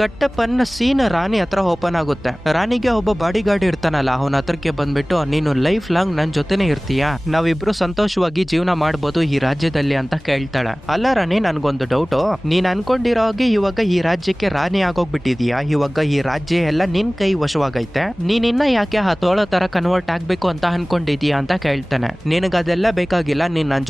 ಕಟ್ಟಪ್ಪನ ಸೀನ್ ರಾಣಿ ಹತ್ರ ಓಪನ್ ಆಗುತ್ತೆ. ರಾಣಿಗೆ ಒಬ್ಬ ಬಾಡಿ ಗಾರ್ಡ್ ಇರ್ತಾನಲ್ಲ, ಅವನ ಹತ್ರಕ್ಕೆ ಬಂದ್ಬಿಟ್ಟು, ನೀನು ಲೈಫ್ ಲಾಂಗ್ ನನ್ ಜೊತೆನೆ ಇರ್ತೀಯ? ನಾವಿಬ್ರು ಸಂತೋಷವಾಗಿ ಜೀವನ ಮಾಡ್ಬೋದು ಈ ರಾಜ್ಯದಲ್ಲಿ ಅಂತ ಕೇಳ್ತಾಳೆ. ಅಲ್ಲ ರಾಣಿ, ನನ್ಗೊಂದು ಡೌಟ್ ನೀನ್ ಅನ್ಕೊಂಡಿರೋ ಹಾಗೆ ಇವಾಗ ಈ ರಾಜ್ಯಕ್ಕೆ ರಾಣಿ ಆಗೋಗ್ಬಿಟ್ಟಿದೀಯಾ? ಇವಾಗ ಈ ರಾಜ್ಯ ಎಲ್ಲ ನಿನ್ ಕೈ ವಶವಾಗೈತೆ. ನೀನ್ ಇನ್ನ ಯಾಕೆ ಆ ತೋಳ ತರ ಕನ್ವರ್ಟ್ ಆಗ್ಬೇಕು ಅಂತ ಅನ್ಕೊಂಡಿದೀಯಾ ಅಂತ ಕೇಳ್ತಾನೆ. ನಿನಗದೆಲ್ಲ ಬೇಕಾಗಿಲ್ಲ, ನೀನ್ ನನ್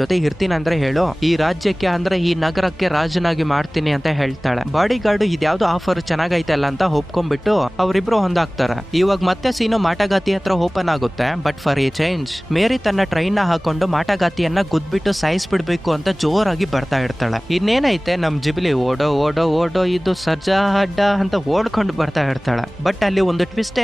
ಜೊತೆ ಇರ್ತೀನಿ ಅಂದ್ರೆ ಹೇಳು. ಈ ರಾಜ್ಯಕ್ಕೆ ಅಂದ್ರೆ ಈ ನಗರಕ್ಕೆ ರಾಜನಾಗಿ ಮಾಡ್ತೀನಿ ಅಂತ ಹೇಳ್ತಾಳೆ. ಬಾಡಿ ಗಾರ್ಡ್ ಇದ್ಯಾವ್ದು ಆಫರ್ ಚೆನ್ನಾಗೈತೆ ಅಲ್ಲ ಅಂತ ಒಪ್ಕೊಂಡ್ಬಿಟ್ಟು ಅವರಿಬ್ರು ಹೊಂದಾಗ್ತಾರೆ. ಇವಾಗ ಮತ್ತೆ ಸೀನು ಮಾಟಗಾತಿ ಹತ್ರ ಓಪನ್ ಆಗುತ್ತೆ but for a change Mary ತನ್ನ ಟ್ರೈನ್ನ ಹಾಕೊಂಡು ಮಾಟಗಾತಿಯನ್ನ ಗುದ್ಬಿಟ್ಟು ಸಾಯಿಸ್ಬಿಡ್ಬೇಕು ಅಂತ ಜೋರಾಗಿ ಬರ್ತಾ ಇರ್ತಾಳೆ. ಇನ್ನೇನೈತೆ ನಮ್ ಜಿಬ್ಲಿ? ಓಡೋ ಓಡೋ ಓಡೋ, ಇದು ಸರ್ಜಾ ಅಡ್ಡ ಅಂತ ಓಡ್ಕೊಂಡು ಬರ್ತಾ ಇರ್ತಾಳೆ. ಬಟ್ ಅಲ್ಲಿ ಒಂದು ಟ್ವಿಸ್ಟ್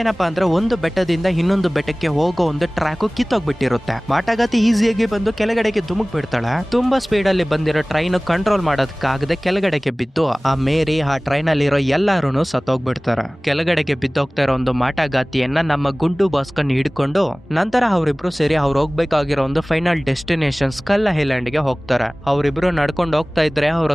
ಏನಪ್ಪಾ ಅಂದ್ರೆ ಒಂದು ಬೆಟ್ಟದಿಂದ ಇನ್ನೊಂದು ಬೆಟ್ಟಕ್ಕೆ ಹೋಗೋ ಒಂದು ಟ್ರ್ಯಾಕು ಕಿತ್ತೋಗ್ಬಿಟ್ಟಿರುತ್ತೆ. ಮಾಟಗಾತಿ ಈಸಿಯಾಗಿ ಬಂದು ಕೆಳಗಡೆಗೆ ಧುಮುಕ್ ಬಿಡ್ತಾಳೆ. ತುಂಬಾ ಸ್ಪೀಡ್ ಅಲ್ಲಿ ಬಂದಿರೋ ಟ್ರೈನ್ ಕಂಟ್ರೋಲ್ ಮಾಡೋದಕ್ಕಾಗದೆ ಕೆಳಗಡೆಗೆ ಬಿದ್ದು, ಆ ಮೇರಿ, ಆ ಟ್ರೈನ್ ಅಲ್ಲಿರೋ ಎಲ್ಲಾರು ಸತ್ತೋಗ್ಬಿಡ್ತಾರೆ. ಕೆಳಗಡೆಗೆ ಬಿದ್ದೋಗ್ತಾ ಇರೋ ಒಂದು ಮಾಟಗಾತಿಯನ್ನ ನಮ್ಮ ಗುಂಡು ಬಾಸ್ಕನ್ ಹಿಡ್ಕೊಂಡು, ನಂತರ ಅವರಿಬ್ರು ಸೇರಿ ಅವ್ರು ಹೋಗ್ಬೇಕಾಗಿರೋ ಒಂದು ಫೈನಲ್ ಡೆಸ್ಟಿನೇಷನ್ ಸ್ಕಲ್ಗೆ ಹೋಗ್ತಾರೆ. ಅವರಿಬ್ರು ನಡ್ಕೊಂಡು ಹೋಗ್ತಾ ಇದ್ರೆ ಅವರ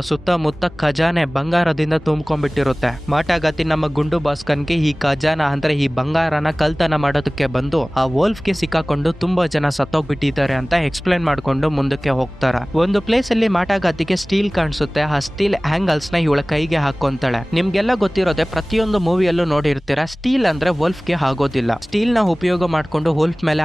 ಸುತ್ತಮುತ್ತ ಖಜಾನೆ ಬಂಗಾರದಿಂದ ತುಂಬ್ಕೊಂಡ್ಬಿಟ್ಟಿರುತ್ತೆ. ಮಾಟಗಾತಿ ನಮ್ಮ ಗುಂಡು ಬಾಸ್ಕನ್ಗೆ ಈ ಖಜಾನ ಅಂದ್ರೆ ಈ ಬಂಗಾರನ ಕಲ್ತನ ಮಾಡೋದಕ್ಕೆ ಬಂದು, ಆ ಗೆ ಸಿಕ್ಕಾಕೊಂಡು ತುಂಬಾ ಜನ ಸತ್ತೋಗ್ಬಿಟ್ಟಿದ್ದಾರೆ ಅಂತ ಎಕ್ಸ್ಪ್ಲೈನ್ ಮಾಡ್ಕೊಂಡು ಮುಂದಕ್ಕೆ ಹೋಗ್ತಾರ. ಒಂದು ಪ್ಲೇಸ್ ಅಲ್ಲಿ ಮಾಟಗಾತಿಗೆ ಸ್ಟೀಲ್ ಕಾಣಿಸುತ್ತೆ. ಆ ಸ್ಟೀಲ್ ಆಂಗಲ್ಸ್ನ ಇವಳ ಕೈಗೆ ಹಾಕೊಂತಾಳೆ ನಿಮ್ಗೆಲ್ಲ ಗೊತ್ತಿರೋದೆ ಪ್ರತಿಯೊಂದು ಮೂವಿಯಲ್ಲೂ ನೋಡಿರ್ತೀರಾ ಸ್ಟೀಲ್ ಅಂದ್ರೆ ಗೆ ಆಗೋದಿಲ್ಲ. ಸ್ಟೀಲ್ನ ಉಪಯೋಗ ಮಾಡ್ಕೊಂಡು ವೋಲ್ಫ್ ಮೇಲೆ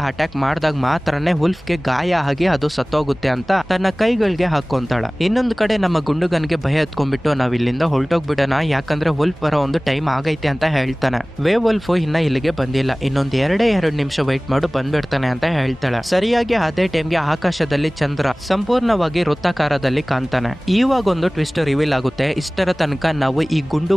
ಅಟ್ಯಾಕ್ ಮಾಡಿದಾಗ ಮಾತ್ರನೇ ಹುಲ್ಫ್ಗೆ ಗಾಯ ಆಗಿ ಅದು ಸತ್ತೋಗುತ್ತೆ ಅಂತ ತನ್ನ ಕೈಗಳಿಗೆ ಹಾಕೊಂತಾಳ ಇನ್ನೊಂದು ಕಡೆ ನಮ್ಮ ಗುಂಡುಗನ್ಗೆ ಭಯ ಎತ್ಕೊಂಡ್ಬಿಟ್ಟು ನಾವ್ ಇಲ್ಲಿಂದ ಹೊರಟೋಗ್ಬಿಡೋಣ, ಯಾಕಂದ್ರೆ ವುಲ್ಫ್ ಬರೋ ಒಂದು ಟೈಮ್ ಆಗೈತೆ ಅಂತ ಹೇಳ್ತಾನೆ. ವೇ ವುಲ್ಫ್ ಇನ್ನ ಇಲ್ಲಿಗೆ ಬಂದಿಲ್ಲ. ಇನ್ನೊಂದ್ ಎರಡೇ ಎರಡು ನಿಮಿಷ ವೈಟ್ ಮಾಡು, ಬಂದ್ಬಿಡ್ತಾನೆ ಅಂತ ಹೇಳ್ತಾಳೆ. ಸರಿಯಾಗಿ ಅದೇ ಟೈಮ್ಗೆ ಆಕಾಶದಲ್ಲಿ ಚಂದ್ರ ಸಂಪೂರ್ಣವಾಗಿ ವೃತ್ತಾಕಾರದಲ್ಲಿ ಕಾಣ್ತಾನೆ. ಇವಾಗ ಒಂದು ಟ್ವಿಸ್ಟ್ ರಿವೀಲ್ ಆಗುತ್ತೆ. ಇಷ್ಟರ ತನಕ ನಾವು ಈ ಗುಂಡು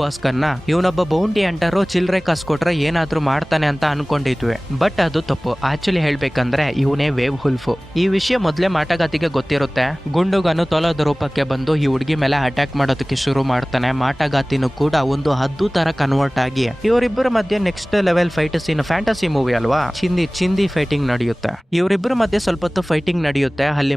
ಬಾಸ್ಕನ್ನ ಇವನೊಬ್ಬ ಬೌಂಡಿ ಅಂಟರು ಚಿಲ್ರೆ ಕಾಸು ಕೊಟ್ರೆ ಏನಾದ್ರೂ ಮಾಡ್ತಾನೆ ಅಂತ ಅನ್ಕೊಂಡಿದ್ವಿ. ಬಟ್ ಅದು ತಪ್ಪು. ಆಕ್ಚುಲಿ ಹೇಳ್ಬೇಕಂದ್ರೆ ಇವನೇ ವೇವ್ ಹುಲ್ಫು ಈ ವಿಷಯ ಮೊದ್ಲೇ ಮಾಟಗಾತಿಗೆ ಗೊತ್ತಿರುತ್ತೆ. ಗುಂಡುಗನು ತೊಲದ ರೂಪಕ್ಕೆ ಬಂದು ಈ ಹುಡುಗಿ ಮೇಲೆ ಅಟ್ಯಾಕ್ ಮಾಡೋದಕ್ಕೆ ಶುರು ಮಾಡ್ತಾನೆ. ಮಾಟಗಾತಿನೂ ಕೂಡ ಒಂದು ಹದ್ದು ತರ ಕನ್ವರ್ಟ್ ಆಗಿ. ಇವರಿಬ್ಬರ ಮಧ್ಯೆ next level fight scene fantasy movie ಅಲ್ವಾ? ಚಿಂದಿ ಚಿಂದಿ ಫೈಟಿಂಗ್ ನಡೆಯುತ್ತೆ. ಇವರಿಬ್ಬರ ಮಧ್ಯೆ ಸ್ವಲ್ಪ ಹೊತ್ತು ಫೈಟಿಂಗ್ ನಡೆಯುತ್ತೆ. ಅಲ್ಲಿ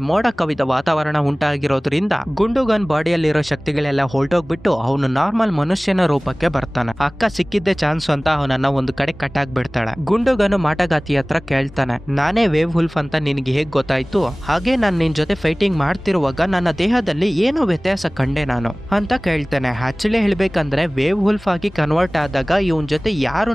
ಮೋಡ ಕವಿದ ವಾತಾವರಣ ಉಂಟಾಗಿರೋದ್ರಿಂದ ಗುಂಡುಗನ್ ಬಾಡಿಯಲ್ಲಿರೋ ಶಕ್ತಿಗಳೆಲ್ಲ ಹೊರಟೋಗ್ಬಿಟ್ಟು ಅವನು ನಾರ್ಮಲ್ ಮನುಷ್ಯನ ರೂಪಕ್ಕೆ ಬರ್ತಾನೆ. ಅಕ್ಕ ಸಿಕ್ಕಿದ್ದೆ ಚಾನ್ಸ್ ಅಂತ ಅವನನ್ನ ಒಂದು ಕಡೆ ಕಟ್ ಬಿಡ್ತಾಳೆ ಗುಂಡುಗನು ಮಾಟಗಾತಿ ಹತ್ರ ಕೇಳ್ತಾನೆ, ನಾನೇ ವೇವ್ ಹುಲ್ಫ್ ಅಂತ ನಿನಗೆ ಹೇಗ್ ಗೊತ್ತಾಯ್ತು? ಹಾಗೆ ನಾನು ನಿನ್ ಜೊತೆ ಫೈಟಿಂಗ್ ಮಾಡ್ತಿರುವಾಗ ನನ್ನ ದೇಹದಲ್ಲಿ ಏನೋ ವ್ಯತ್ಯಾಸ ಕಂಡೆ ನಾನು. ಅಂತ ಕೇಳ್ತಾನೆ. ಆಕ್ಚುಲಿ ಹೇಳ್ಬೇಕಂದ್ರೆ ವೇವ್ ಹುಲ್ಫ್ ಆಗಿ ಕನ್ವರ್ಟ್ ಆದಾಗ ಇವನ್ ಜೊತೆ ಯಾರು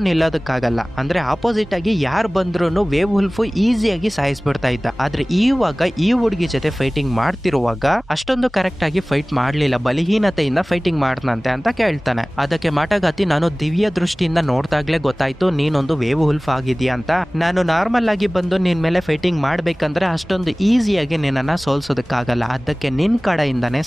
ನಿಲ್ಲೋದಕ್ಕಾಗಲ್ಲ. ಅಂದ್ರೆ ಆಪೋಸಿಟ್ ಆಗಿ ಯಾರು ಬಂದ್ರು ಆದ್ರೂ ವೇವ್ ಹುಲ್ಫ್ ಈಸಿಯಾಗಿ ಸಾಯಿಸ್ಬಿಡ್ತಾ ಇದ್ದ. ಆದ್ರೆ ಈವಾಗ ಈ ಹುಡುಗಿ ಜೊತೆ ಫೈಟಿಂಗ್ ಮಾಡ್ತಿರುವಾಗ ಅಷ್ಟೊಂದು ಕರೆಕ್ಟ್ ಆಗಿ ಫೈಟ್ ಮಾಡ್ಲಿಲ್ಲ, ಬಲಹೀನತೆಯಿಂದ ಫೈಟಿಂಗ್ ಮಾಡ್ನಂತೆ ಅಂತ ಕೇಳ್ತಾನೆ. ಅದಕ್ಕೆ ಮಾಟಗಾತಿ ನಾನು ದಿವ್ಯ ದೃಷ್ಟಿಯಿಂದ ನೋಡ್ದಾಗ್ಲೇ ಗೊತ್ತಾಯ್ತು, ನೀನೊಂದು ವೇವ್ ಹುಲ್ಫ್ ಆಗಿದ್ಯಾ ಅಂತ. ನಾನು ನಾರ್ಮಲ್ ಆಗಿ ಬಂದು ನಿನ್ ಮೇಲೆ ಫೈಟಿಂಗ್ ಮಾಡ್ಬೇಕಂದ್ರೆ ಅಷ್ಟೊಂದು ಈಸಿಯಾಗಿ ನಿನ್ನನ್ನ ಸೋಲ್ಸೋದಕ್ಕಾಗಲ್ಲ. ಅದಕ್ಕೆ ನಿನ್ ಕಡೆಯಿಂದಾನೇ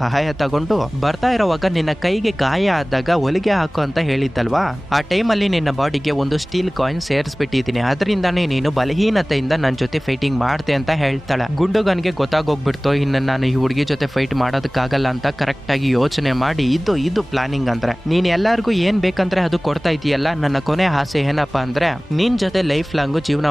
ಸಹಾಯ ತಗೊಂಡು ಬರ್ತಾ ಇರುವಾಗ ನಿನ್ನ ಕೈಗೆ ಗಾಯ ಆದಾಗ ಹೊಲಿಗೆ ಹಾಕು ಅಂತ ಹೇಳಿದ್ದಲ್ವಾ? ಆ ಟೈಮಲ್ಲಿ ನಿನ್ನ ಬಾಡಿಗೆ ಒಂದು ಸ್ಟೀಲ್ ಕಾಯಿನ್ ಸೇರಿಸ್ಬಿಟ್ಟಿದ್ದೀನಿ. ಅದರಿಂದಾನೇ ನೀನು ಬಲಹೀನತೆಯಿಂದ ನನ್ನ ಜೊತೆ ಫೈಟಿಂಗ್ ಮಾಡ್ತೆ ಅಂತ ಹೇಳ್ತಾಳೆ. ಗುಂಡುಗನ್ಗೆ ಗೊತ್ತಾಗೋಗ್ಬಿಡ್ತು, ಇನ್ನು ನಾನು ಈ ಹುಡುಗಿ ಜೊತೆ ಫೈಟ್ ಮಾಡೋದಕ್ಕಾಗಲ್ಲ ಅಂತ ಕರೆಕ್ಟ್ ಆಗಿ ಯೋಚನೆ ಮಾಡಿ ಇದು ಇದು ಪ್ಲಾನಿಂಗ್ ಅಂದ್ರೆ. ನೀನ್ ಎಲ್ಲಾರ್ಗು ಏನ್ ಬೇಕಂದ್ರೆ ಅದು ಕೊಡ್ತಾ ಇದೀಯಲ್ಲ, ನನ್ನ ಕೊನೆ ಆಸೆ ಏನಪ್ಪಾ ಅಂದ್ರೆ, ನಿನ್ ಜೊತೆ ಲೈಫ್ ಲಾಂಗ್ ಜೀವನ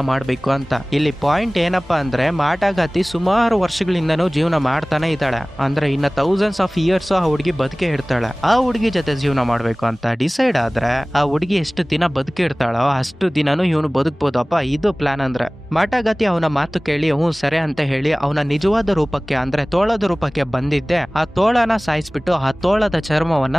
ಮಾಡ್ಬೇಕು ಅಂತ. ಇಲ್ಲಿ ಪಾಯಿಂಟ್ ಏನಪ್ಪಾ ಅಂದ್ರೆ, ಮಾಟಗಾತಿ ಸುಮಾರು ವರ್ಷಗಳಿಂದನೂ ಜೀವನ ಮಾಡ್ತಾನೆ ಇದ್ದಾಳೆ. ಅಂದ್ರೆ ಇನ್ನ ಥೌಸಂಡ್ಸ್ ಆಫ್ ಇಯರ್ಸ್ ಆ ಹುಡುಗಿ ಬದುಕೆ ಇರ್ತಾಳೆ ಆ ಹುಡುಗಿ ಜೊತೆ ಜೀವನ ಮಾಡ್ಬೇಕು ಅಂತ ಡಿಸೈಡ್ ಆದ್ರೆ, ಆ ಹುಡುಗಿ ಎಷ್ಟು ದಿನ ಬದುಕಿರ್ತಾಳೋ ಅಷ್ಟು ದಿನನೂ ಇವನು ಬದುಕ್ಬೋದಪ್ಪ. ಇದು ಪ್ಲಾನ್ ಅಂದ್ರೆ? ಮಾಟಗಾತಿ ಅವನ ಮಾತು ಕೇಳಿ, ಹ್ಞೂ, ಸರಿ ಅಂತ ಹೇಳಿ ಅವನ ನಿಜವಾದ ರೂಪಕ್ಕೆ, ಅಂದ್ರೆ ತೋಳದ ರೂಪಕ್ಕೆ ಬಂದಿದ್ದೆ. ಆ ತೋಳನ ಸಾಯಿಸ್ಬಿಟ್ಟು ಆ ತೋಳದ ಚರ್ಮವನ್ನ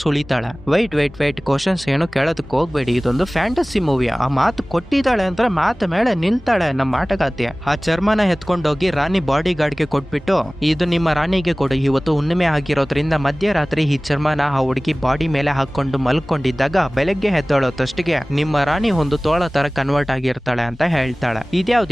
ಸುಳಿತಾಳೆ ವೈಟ್ ವೈಟ್ ವೈಟ್ ಕ್ವಶನ್ಸ್ ಏನು ಕೇಳೋದಕ್ಕೆ ಹೋಗ್ಬೇಡಿ. ಇದೊಂದು ಫ್ಯಾಂಟಸಿ ಮೂವಿ ಆ ಮಾತು ಕೊಟ್ಟಿದ್ದಾಳೆ ಅಂದ್ರೆ ಮಾತು ಮೇಲೆ ನಿಲ್ತಾಳೆ ನಮ್ಮ ಮಾಟಗಾತಿ ಆ ಚರ್ಮನ ಎತ್ಕೊಂಡೋಗಿ ರಾಣಿ ಬಾಡಿ ಗಾರ್ಡ್ಗೆ ಕೊಟ್ಬಿಟ್ಟು, ಇದು ನಿಮ್ಮ ರಾಣಿಗೆ ಕೊಡು. ಇವತ್ತು ಹುಣ್ಣಿಮೆ ಆಗಿರೋದ್ರಿಂದ ಮಧ್ಯರಾತ್ರಿ ಈ ಚರ್ಮನ ಆ ಹುಡುಗಿ ಬಾಡಿ ಮೇಲೆ ಹಾಕೊಂಡು ಮಲ್ಕೊಂಡಿದ್ದಾಗ ಬೆಳಗ್ಗೆ ಎದ್ದೋಳೋತಷ್ಟಿಗೆ ನಿಮ್ಮ ರಾಣಿ ಒಂದು ತೋಳ ತರ ಕನ್ವರ್ಟ್ ಆಗಿರ್ತಾಳೆ ಅಂತ ಹೇಳ್ತಾಳೆ.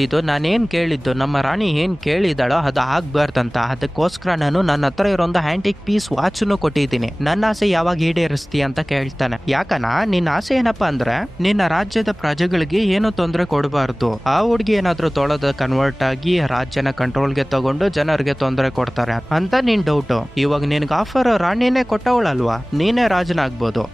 ಇದ್ಯಾವ್ದಿದು ನಾನೇನು ಕೇಳಿದ್ದು, ನಮ್ಮ ರಾಣಿ ಏನು ಕೇಳಿದಾಳೋ ಅದು ಆಗ್ಬಾರ್ದಂತ. ಅದಕ್ಕೋಸ್ಕರ ನಾನು ನನ್ನ ಹತ್ರ ಇರೋಂದು ಹ್ಯಾಂಟಿಕ್ ಪೀಸ್ ವಾಚ್ನು ಕೊಟ್ಟಿದ್ದೀನಿ. ನನ್ನ ಆಸೆ ಯಾವಾಗ ಈಡೇರಿಸ್ತಿ ಅಂತ ಕೇಳ್ತಾನೆ. ಯಾಕನ, ನಿನ್ನ ಆಸೆ ಏನಪ್ಪಾ ಅಂದ್ರೆ, ನಿನ್ನ ರಾಜ್ಯದ ಪ್ರಜೆಗಳಿಗೆ ಏನು ತೊಂದರೆ ಕೊಡಬಾರ್ದು. ಆ ಹುಡುಗಿ ಏನಾದ್ರೂ ತೊಳೆದ ಕನ್ವರ್ಟ್ ಆಗಿ ರಾಜ್ಯನ ಕಂಟ್ರೋಲ್ಗೆ ತಗೊಂಡು ಜನರಿಗೆ ತೊಂದರೆ ಕೊಡ್ತಾರೆ ಅಂತ ನಿನ್ ಡೌಟ್ ಇವಾಗ ನಿನ್ಗೆ ಆಫರ್ ರಾಣಿನೇ ಕೊಟ್ಟವಳಲ್ವಾ? ನೀನೇ ರಾಜನಾಗ್ಬೋದು.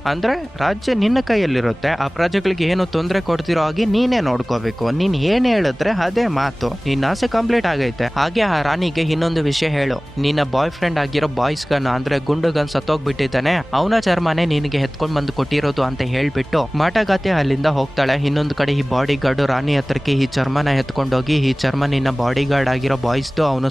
ಅಂದ್ರೆ, ರಾಜ್ಯ ನಿನ್ನ ಕೈಯಲ್ಲಿರುತ್ತೆ. ಆ ಪ್ರಜೆಗಳಿಗೆ ಏನು ತೊಂದರೆ ಕೊಡ್ತಿರೋ ಹಾಗೆ ನೀನೇ ನೋಡ್ಕೋಬೇಕು. ನೀನ್ ಏನ್ ಹೇಳಿದ್ರೆ ಅದೇ ಮಾತು. ನಿನ್ನ ಆಸೆ ಕಂಪ್ಲೀಟ್ ಆಗೈತೆ. ಹಾಗೆ ಆ ರಾಣಿಗೆ ಇನ್ನೊಂದು ವಿಷಯ ಹೇಳು. ನಿನ್ನ ಬಾಯ್ ಫ್ರೆಂಡ್ ಆಗಿರೋ ಬಾಯ್ಸ್ ಗನ್ ಅಂದ್ರೆ ಗುಂಡುಗನ್ ಸತ್ತೋಗ್ಬಿಟ್ಟಿದ್ದಾನೆ. ಅವನ ಚರ್ಮನೆ ನಿನಗೆ ಎತ್ಕೊಂಡ್ ಬಂದು ಕೊಟ್ಟಿರೋದು ಅಂತ ಹೇಳ್ಬಿಟ್ಟು ಮಾಟಗಾತಿ ಅಲ್ಲಿಂದ ಹೋಗ್ತಾಳೆ. ಇನ್ನೊಂದು ಕಡೆ ಈ ಬಾಡಿ ಗಾರ್ಡ್ ರಾಣಿ ಹತ್ರಕ್ಕೆ ಈ ಚರ್ಮನ ಎತ್ಕೊಂಡೋಗಿ ಈ ಚರ್ಮ ನಿನ್ನ ಬಾಡಿ ಗಾರ್ಡ್ ಆಗಿರೋ ಬಾಯ್ಸ್ದು ಅವನು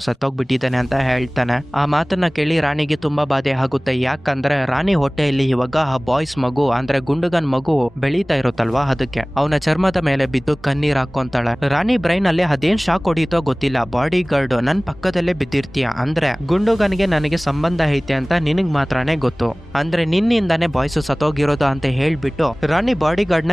ಸತ್ತೋಗ್ಬಿಟ್ಟಿದ್ದಾನೆ ಅಂತ ಹೇಳ್ತಾನೆ. ಆ ಮಾತನ್ನ ಕೇಳಿ ರಾಣಿಗೆ ತುಂಬಾ ಬಾಧೆ ಆಗುತ್ತೆ. ಯಾಕಂದ್ರೆ ರಾಣಿ ಹೊಟ್ಟೆಯಲ್ಲಿ ಇವಾಗ ಆ ಬಾಯ್ಸ್ ಮಗು ಅಂದ್ರೆ ಗುಂಡುಗನ್ ಮಗು ಬೆಳೀತಾ ಇರುತ್ತಲ್ವಾ ಅದಕ್ಕೆ. ಅವನ ಚರ್ಮದ ಮೇಲೆ ಬಿದ್ದು ಕಣ್ಣೀರ್ ಹಾಕೊಂತಾಳೆ ರಾಣಿ ಬ್ರೈನ್ ಅಲ್ಲಿ ಅದೇನ್ ಶಾಕ್ ಹೊಡಿತೋ ಗೊತ್ತಿಲ್ಲ. ಬಾಡಿ ಗಾರ್ಡ್ ನನ್ ಪಕ್ಕದಲ್ಲೇ ಬಿದ್ದಿರ್ತೀಯ. ಅಂದ್ರೆ, ಗುಂಡುಗನ್ಗೆ ನನಗೆ ಸಂಬಂಧ ಐತೆ ಅಂತ ನಿನಗ್ ಮಾತ್ರನೇ ಗೊತ್ತು. ಅಂದ್ರೆ, ನಿನ್ನಿಂದಾನೆ ಬಾಯ್ಸ್ ಸತ್ತೋಗಿರೋದು ಅಂತ ಹೇಳ್ಬಿಟ್ಟು ರಾಣಿ ಬಾಡಿ ಗಾರ್ಡ್ನ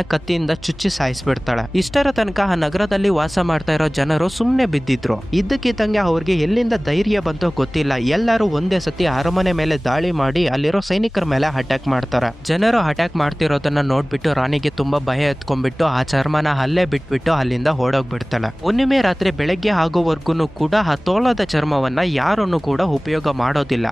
ಕತ್ತಿಯಿಂದ ಚುಚ್ಚಿ ಸಾಯಿಸ್ಬಿಡ್ತಾಳೆ. ಇಷ್ಟರ ತನಕ ಆ ನಗರದಲ್ಲಿ ವಾಸ ಮಾಡ್ತಾ ಇರೋ ಜನರು ಸುಮ್ನೆ ಬಿದ್ದಿದ್ರು. ಇದ್ದಕ್ಕಿದ್ದಂಗೆ ಅವ್ರಿಗೆ ಎಲ್ಲಿಂದ ಧೈರ್ಯ ಬಂತೋ ಗೊತ್ತಿಲ್ಲ. ಎಲ್ಲರೂ ಒಂದೇ ಸತಿ ಅರಮನೆ ಮೇಲೆ ದಾಳಿ ಮಾಡಿ ಅಲ್ಲಿರೋ ಸೈನಿಕರ ಮೇಲೆ ಅಟ್ಯಾಕ್ ಮಾಡ್ತಾರೆ. ಜನರು ಅಟ್ಯಾಕ್ ಮಾಡ್ತಿರೋದನ್ನ ನೋಡ್ಬಿಟ್ಟು ರಾಣಿಗೆ ತುಂಬಾ ಭಯ ಎತ್ಕೊಂಡ್ಬಿಟ್ಟು ಆ ಚರ್ಮನ ಅಲ್ಲೇ ಬಿಟ್ಬಿಟ್ಟು ಅಲ್ಲಿಂದ ಓಡೋಗ್ಬಿಡ್ತಾಳೆ. ಹುಣ್ಣಿಮೆ ರಾತ್ರಿ ಬೆಳಗ್ಗೆ ಆಗೋವರೆಗೂ ಕೂಡ ಆ ತೋಳದ ಚರ್ಮವನ್ನ ಯಾರನ್ನು ಕೂಡ ಉಪಯೋಗ ಮಾಡೋದಿಲ್ಲ.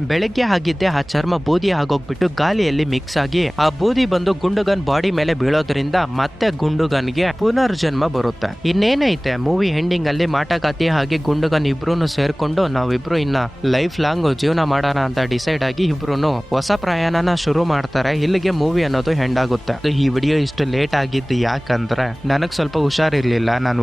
ಬೆಳಗ್ಗೆ ಆಗಿದ್ದೆ ಆ ಚರ್ಮ ಬೂದಿ ಆಗೋಗ್ಬಿಟ್ಟು ಗಾಳಿಯಲ್ಲಿ ಮಿಕ್ಸ್ ಆಗಿ ಆ ಬೂದಿ ಬಂದು ಗುಂಡುಗನ್ ಬಾಡಿ ಮೇಲೆ ಬೀಳೋದ್ರಿಂದ ಮತ್ತೆ ಗುಂಡುಗನ್ಗೆ ಪುನರ್ಜನ್ಮ ಬರುತ್ತೆ. ಇನ್ನೇನೈತೆ ಮೂವಿ ಎಂಡಿಂಗ್ ಅಲ್ಲಿ ಮಾಟಗಾತಿ ಹಾಗೆ ಗುಂಡುಗನ್ ಇಬ್ರು ಸೇರ್ಕೊಂಡು ನಾವಿಬ್ರು ಇನ್ನ ಲೈಫ್ ಲಾಂಗ್ ಜೀವನ ಮಾಡೋಣ ಅಂತ ಡಿಸೈಡ್ ಆಗಿ ಇಬ್ರು ಹೊಸ ಪ್ರಯಾಣನ ಶುರು ಮಾಡ್ತಾರೆ. ಇಲ್ಲಿಗೆ ಮೂವಿ ಅನ್ನೋದು ಹೆಂಡ್ ಆಗುತ್ತೆ. ಈ ವಿಡಿಯೋ ಇಷ್ಟು ಲೇಟ್ ಆಗಿದ್ದು ಯಾಕಂದ್ರೆ ನನಗ್ ಸ್ವಲ್ಪ ಹುಷಾರಿರ್ಲಿಲ್ಲ. ನಾನು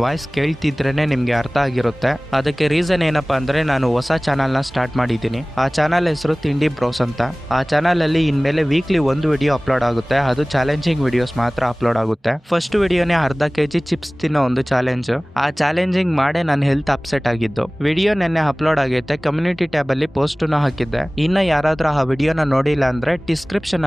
ವಾಯ್ಸ್ ಕೇಳ್ತಿದ್ರೇನೆ ನಿಮ್ಗೆ ಅರ್ಥ ಆಗಿರುತ್ತೆ. ಅದಕ್ಕೆ ರೀಸನ್ ಏನಪ್ಪಾ ಅಂದ್ರೆ ನಾನು ಹೊಸ ಚಾನಲ್ನ ಸ್ಟಾರ್ಟ್ ಮಾಡಿದ್ದೀನಿ. ಆ ಚಾನಲ್ ಹೆಸರು ತಿಂಡಿ ಬ್ರೋಸ್ ಅಂತ. ಆ ಚಾನಲ್ ಅಲ್ಲಿ ಇನ್ಮೇಲೆ ವೀಕ್ಲಿ ಒಂದು ವಿಡಿಯೋ ಅಪ್ಲೋಡ್ ಆಗುತ್ತೆ. ಅದು ಚಾಲೆಂಜಿಂಗ್ ವಿಡಿಯೋಸ್ ಮಾತ್ರ ಅಪ್ಲೋಡ್ ಆಗುತ್ತೆ. ಫಸ್ಟ್ ವಿಡಿಯೋನೇ ಅರ್ಧ ಕೆಜಿ ಚಿಪ್ಸ್ ತಿನ್ನೋ ಒಂದು ಚಾಲೆಂಜ್ ಆ ಚಾಲೆಂಜಿಂಗ್ ಮಾಡೇ ನನ್ನ ಹೆಲ್ತ್ ಅಪ್ಸೆಟ್ ಆಗಿದ್ದು. ವಿಡಿಯೋ ನೆನ್ನೆ ಅಪ್ಲೋಡ್ ಆಗೈತೆ ಕಮ್ಯುನಿಟಿ ಟ್ಯಾಬ್ ಅಲ್ಲಿ ಪೋಸ್ಟ್ ಹಾಕಿದ್ದೆ. ಇನ್ನ ಯಾರಾದ್ರೂ ಆ ವಿಡಿಯೋನ ನೋಡಿಲ್ಲ ಅಂದ್ರೆ ಡಿಸ್ಕ್ರಿಪ್ಷನ್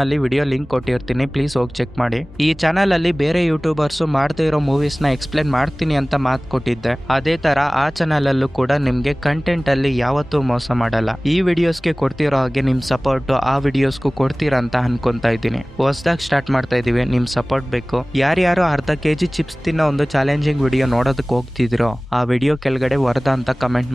ಅಲ್ಲಿ ವಿಡಿಯೋ ಲಿಂಕ್ ಕೊಟ್ಟಿರ್ತೀನಿ. ಪ್ಲೀಸ್ ಹೋಗಿ ಚೆಕ್ ಮಾಡಿ. ಈ ಚಾನಲ್ ಅಲ್ಲಿ ಬೇರೆ ಯೂಟ್ಯೂಬರ್ಸ್ ಮಾಡ್ತಾ ಇರೋ ಮೂವೀಸ್ನ ಎಕ್ಸ್ಪ್ಲೇನ್ ಮಾಡ್ತೀನಿ ಅಂತ ಮಾತು ಕೊಟ್ಟಿದ್ದೆ. ಅದೇ ತರ ಆ ಚಾನಲ್ ಅಲ್ಲೂ ಕೂಡ ನಿಮ್ಗೆ ಕಂಟೆಂಟ್ ಅಲ್ಲಿ ಯಾವತ್ತೂ ಮೋಸ ಮಾಡಲ್ಲ. ಈ ವಿಡಿಯೋಸ್ಗೆ ಕೊಡ್ತಿರೋ ಹಾಗೆ ನಿಮ್ ಸಪೋರ್ಟ್ ಆ ವಿಡಿಯೋಸ್ಗೂ ಕೊಡ್ತೀರಾ ಅಂತ ಅನ್ಕೊಂತಾ ಇದ್ದೀನಿ. ಹೊಸದಾಗಿ ಸ್ಟಾರ್ಟ್ ಮಾಡ್ತಾ ಇದೀವಿ. ನಿಮ್ ಸಪೋರ್ಟ್ ಬೇಕು. ಯಾರ್ಯಾರು ಅರ್ಧ ಕೆಜಿ ಚಿಪ್ಸ್ ತಿನ್ನೋ ಒಂದು ಚಾಲೆಂಜಿಂಗ್ ವಿಡಿಯೋ ನೋಡೋದಕ್ಕೆ ಹೋಗ್ತಿದ್ರೋ, ಆ ವಿಡಿಯೋ ಕೆಳಗಡೆ ವರದ ಅಂತ ಕಮೆಂಟ್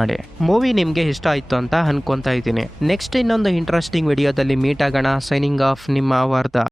ಮಾಡಿ. ಮೂವಿ ನಿಮ್ಗೆ ಇಷ್ಟ ಆಯ್ತು ಅಂತ ಅನ್ಕೊಂತಾ ಇದ್ದೀನಿ. ನೆಕ್ಸ್ಟ್ ಇನ್ನೊಂದು ಇಂಟ್ರೆಸ್ಟಿಂಗ್ ವಿಡಿಯೋದಲ್ಲಿ ಮೀಟ್ ಆಗೋಣ. ಸೈನಿಂಗ್ ಆಫ್ ನಿಮ್ಮ ವರದ.